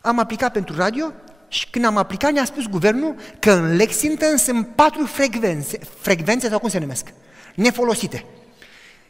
Am aplicat pentru radio și când am aplicat ne-a spus guvernul că în Lexington sunt patru frecvențe, frecvențe sau cum se numesc, nefolosite.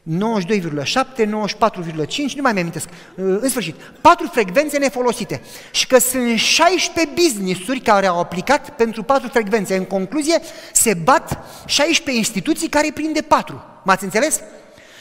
92,7, 94,5, nu mai mi-amintesc, uh, în sfârșit, patru frecvențe nefolosite și că sunt 16 business-uri care au aplicat pentru patru frecvențe. În concluzie, se bat 16 instituții care prinde patru. M-ați înțeles?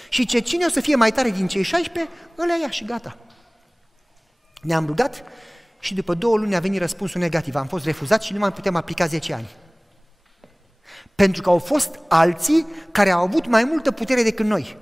Și ce cine o să fie mai tare din cei 16, ăla ia și gata. Ne-am rugat și după două luni a venit răspunsul negativ. Am fost refuzat și nu mai putem aplica 10 ani. Pentru că au fost alții care au avut mai multă putere decât noi.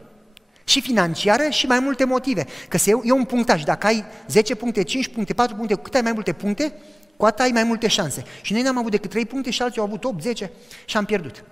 Și financiară și mai multe motive. Că se e un punctaj. Dacă ai 10 puncte, 5 puncte, 4 puncte, cu cât ai mai multe puncte, cu atât ai mai multe șanse. Și noi n-am avut decât 3 puncte și alții au avut 8, 10 și am pierdut.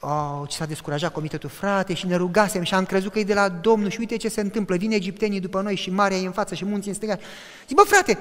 Oh, ce s-a descurajat comitetul, frate, și ne rugasem și am crezut că e de la Domnul și uite ce se întâmplă, vin egiptenii după noi și marea e în față și munții în stânga. Zic, bă frate,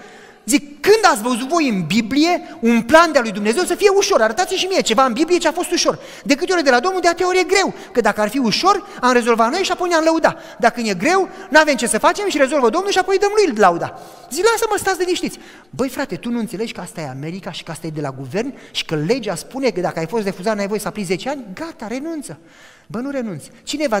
Zic, când ați văzut voi în Biblie un plan de-a lui Dumnezeu să fie ușor? Arătați și mie ceva în Biblie ce a fost ușor. De câte ori de la Domnul, de atâtea ori e greu. Că dacă ar fi ușor, am rezolvat noi și apoi ne-am lăudat. Dacă e greu, nu avem ce să facem și rezolvă Domnul și apoi dăm lui lauda. Zic, lasă-mă, stați de liniștiți. Băi frate, tu nu înțelegi că asta e America și că asta e de la guvern și că legea spune că dacă ai fost refuzat, n-ai voie să aplici 10 ani? Gata, renunță. Bă, nu renunți. Cine v-a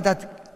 dat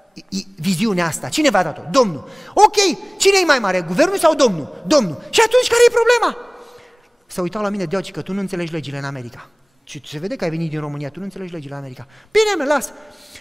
viziunea asta? Cine v-a dat-o? Domnul. Ok, cine e mai mare, guvernul sau Domnul? Domnul. Și atunci care e problema? Să uitau la mine, Deoci, că tu nu înțelegi legile în America. Și se vede că ai venit din România, tu nu înțelegi legile în America. Bine, mă, las.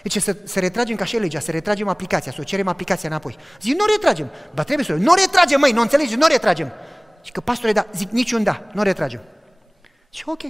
Deci să, să retragem ca și legea, să retragem aplicația, să o cerem aplicația înapoi. Zic, nu o retragem. Ba trebuie să o... Nu o retragem, măi, nu înțelegi, nu o retragem. Și că pastore, da, zic, niciun da, nu o retragem. Și ok,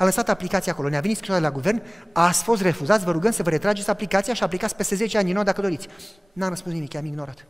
a lăsat aplicația acolo, ne-a venit scrisoarea la guvern, ați fost refuzați, vă rugăm să vă retrageți aplicația și aplicați peste 10 ani din nou dacă doriți. N-am răspuns nimic, am ignorat.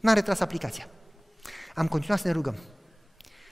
N-am retras aplicația. Am continuat să ne rugăm.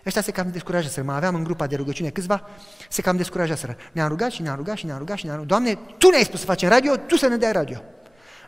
Ăștia se cam descurajaseră, mai aveam în grupa de rugăciune câțiva, se cam descurajaseră. Ne-am rugat și ne-am rugat și ne-am rugat și ne-am rugat. Doamne, Tu ne-ai spus să facem radio, Tu să ne dai radio.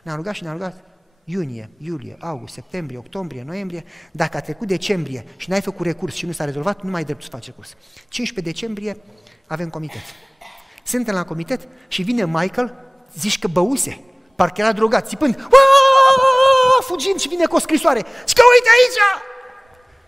Ne-am rugat și ne-am rugat iunie, iulie, august, septembrie, octombrie, noiembrie, dacă a trecut decembrie și n-ai făcut recurs și nu s-a rezolvat, nu mai ai dreptul să faci recurs. 15 decembrie avem comitet. Suntem la comitet și vine Michael, zici că băuse, parcă era drogat, țipând, fugind și vine cu o scrisoare. Și că uite aici!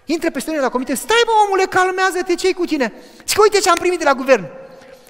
Intră peste noi la comitet, stai mă omule, calmează-te, ce cu tine? Și că uite ce am primit de la guvern.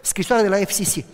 Scrisoarea de la FCC.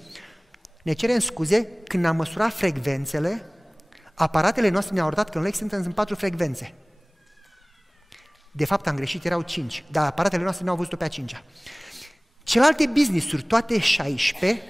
Ne cerem scuze când am măsurat frecvențele, aparatele noastre ne-au arătat că în Lexington sunt patru frecvențe. De fapt am greșit, erau cinci, dar aparatele noastre nu au văzut-o pe a cincea. Celelalte business-uri, toate 16,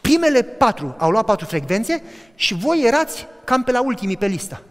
primele patru au luat patru frecvențe și voi erați cam pe la ultimii pe listă.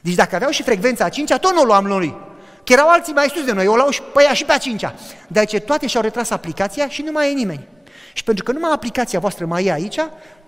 Deci dacă aveau și frecvența a cincea, tot nu o luam noi. Că erau alții mai sus de noi, o luau și pe ea și pe a cincea. Dar ce toate și-au retras aplicația și nu mai e nimeni. Și pentru că numai aplicația voastră mai e aici,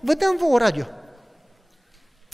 vă dăm vouă radio.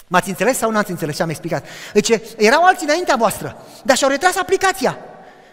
M-ați înțeles sau nu ați înțeles ce am explicat? Deci erau alții înaintea voastră, dar și-au retras aplicația.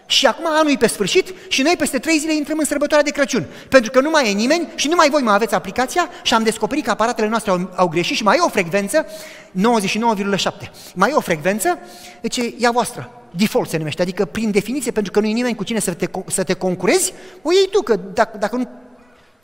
Și acum anul e pe sfârșit și noi peste trei zile intrăm în sărbătoarea de Crăciun. Pentru că nu mai e nimeni și nu mai voi mai aveți aplicația și am descoperit că aparatele noastre au, au greșit și mai e o frecvență, 99,7. Mai e o frecvență, deci e a voastră, default se numește, adică prin definiție, pentru că nu e nimeni cu cine să te, să te concurezi, o iei tu, că dacă, dacă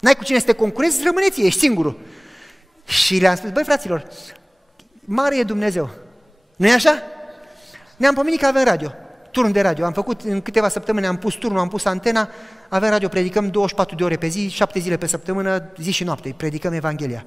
nu ai cu cine să te concurezi, rămâneți, ești singurul. Și le-am spus, băi fraților, mare e Dumnezeu. nu e așa? Ne-am pomenit că avem radio turn de radio. Am făcut în câteva săptămâni, am pus turnul, am pus antena, avem radio, predicăm 24 de ore pe zi, 7 zile pe săptămână, zi și noapte, predicăm Evanghelia.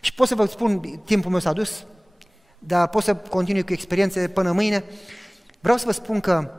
Și pot să vă spun, timpul meu s-a dus, dar pot să continui cu experiențe până mâine. Vreau să vă spun că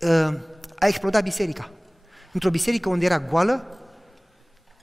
uh, a explodat biserica. Într-o biserică unde era goală,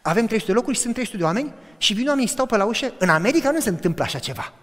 avem 300 de locuri și sunt 300 de oameni și vin oamenii, stau pe la ușă. În America nu se întâmplă așa ceva.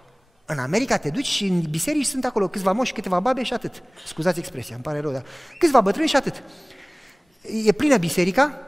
În America te duci și în biserici sunt acolo câțiva moși, câteva babe și atât. Scuzați expresia, îmi pare rău, dar câțiva bătrâni și atât. E plină biserica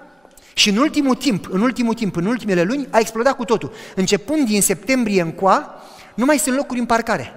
și în ultimul timp, în ultimul timp, în ultimele luni, a explodat cu totul. Începând din septembrie încoa, nu mai sunt locuri în parcare.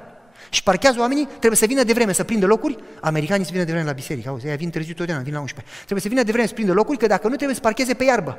Și parchează oamenii, trebuie să vină de vreme să prindă locuri. Americanii să vină de vreme la biserică, auzi, ei vin târziu totdeauna, vin la 11. Trebuie să vină de vreme să prindă locuri, că dacă nu trebuie să parcheze pe iarbă.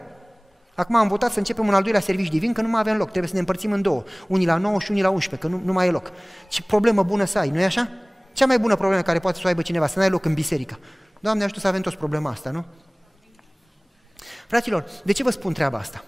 Acum am votat să începem un al doilea serviciu divin, că nu mai avem loc, trebuie să ne împărțim în două, unii la 9 și unii la 11, că nu, nu mai e loc. Ce problemă bună să ai, nu e așa? Cea mai bună problemă care poate să o aibă cineva, să nu ai loc în biserică. Doamne, ajută să avem toți problema asta, nu? Fraților, de ce vă spun treaba asta?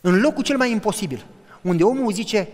În locul cel mai imposibil, unde omul zice,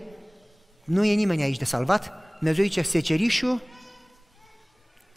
nu e nimeni aici de salvat, Dumnezeu zice, secerișul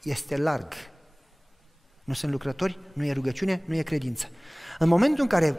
este larg. Nu sunt lucrători, nu e rugăciune, nu e credință. În momentul în care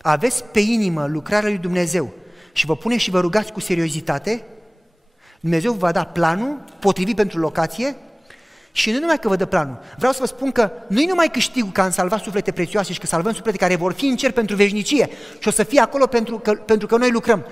aveți pe inimă lucrarea lui Dumnezeu și vă pune și vă rugați cu seriozitate, Dumnezeu va da planul potrivit pentru locație și nu numai că vă dă planul. Vreau să vă spun că nu-i numai câștigul că am salvat suflete prețioase și că salvăm suflete care vor fi în cer pentru veșnicie și o să fie acolo pentru că, pentru că noi lucrăm.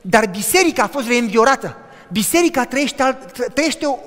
Dar biserica a fost reînviorată. Biserica trăiește, trăiește o,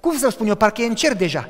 cum să spun eu, parcă e în cer deja.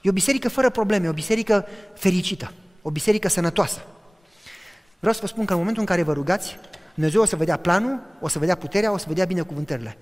E o biserică fără probleme, o biserică fericită, o biserică sănătoasă. Vreau să vă spun că în momentul în care vă rugați, Dumnezeu o să vă dea planul, o să vă dea puterea, o să vă dea binecuvântările.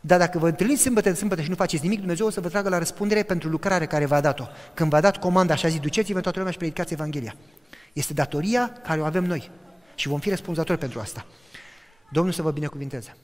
Dar dacă vă întâlniți sâmbătă de sâmbătă și nu faceți nimic, Dumnezeu o să vă tragă la răspundere pentru lucrarea care v-a dat-o. Când v-a dat comanda, așa zi, duceți-vă toată lumea și predicați Evanghelia. Este datoria care o avem noi și vom fi răspunzători pentru asta. Domnul să vă binecuvinteze.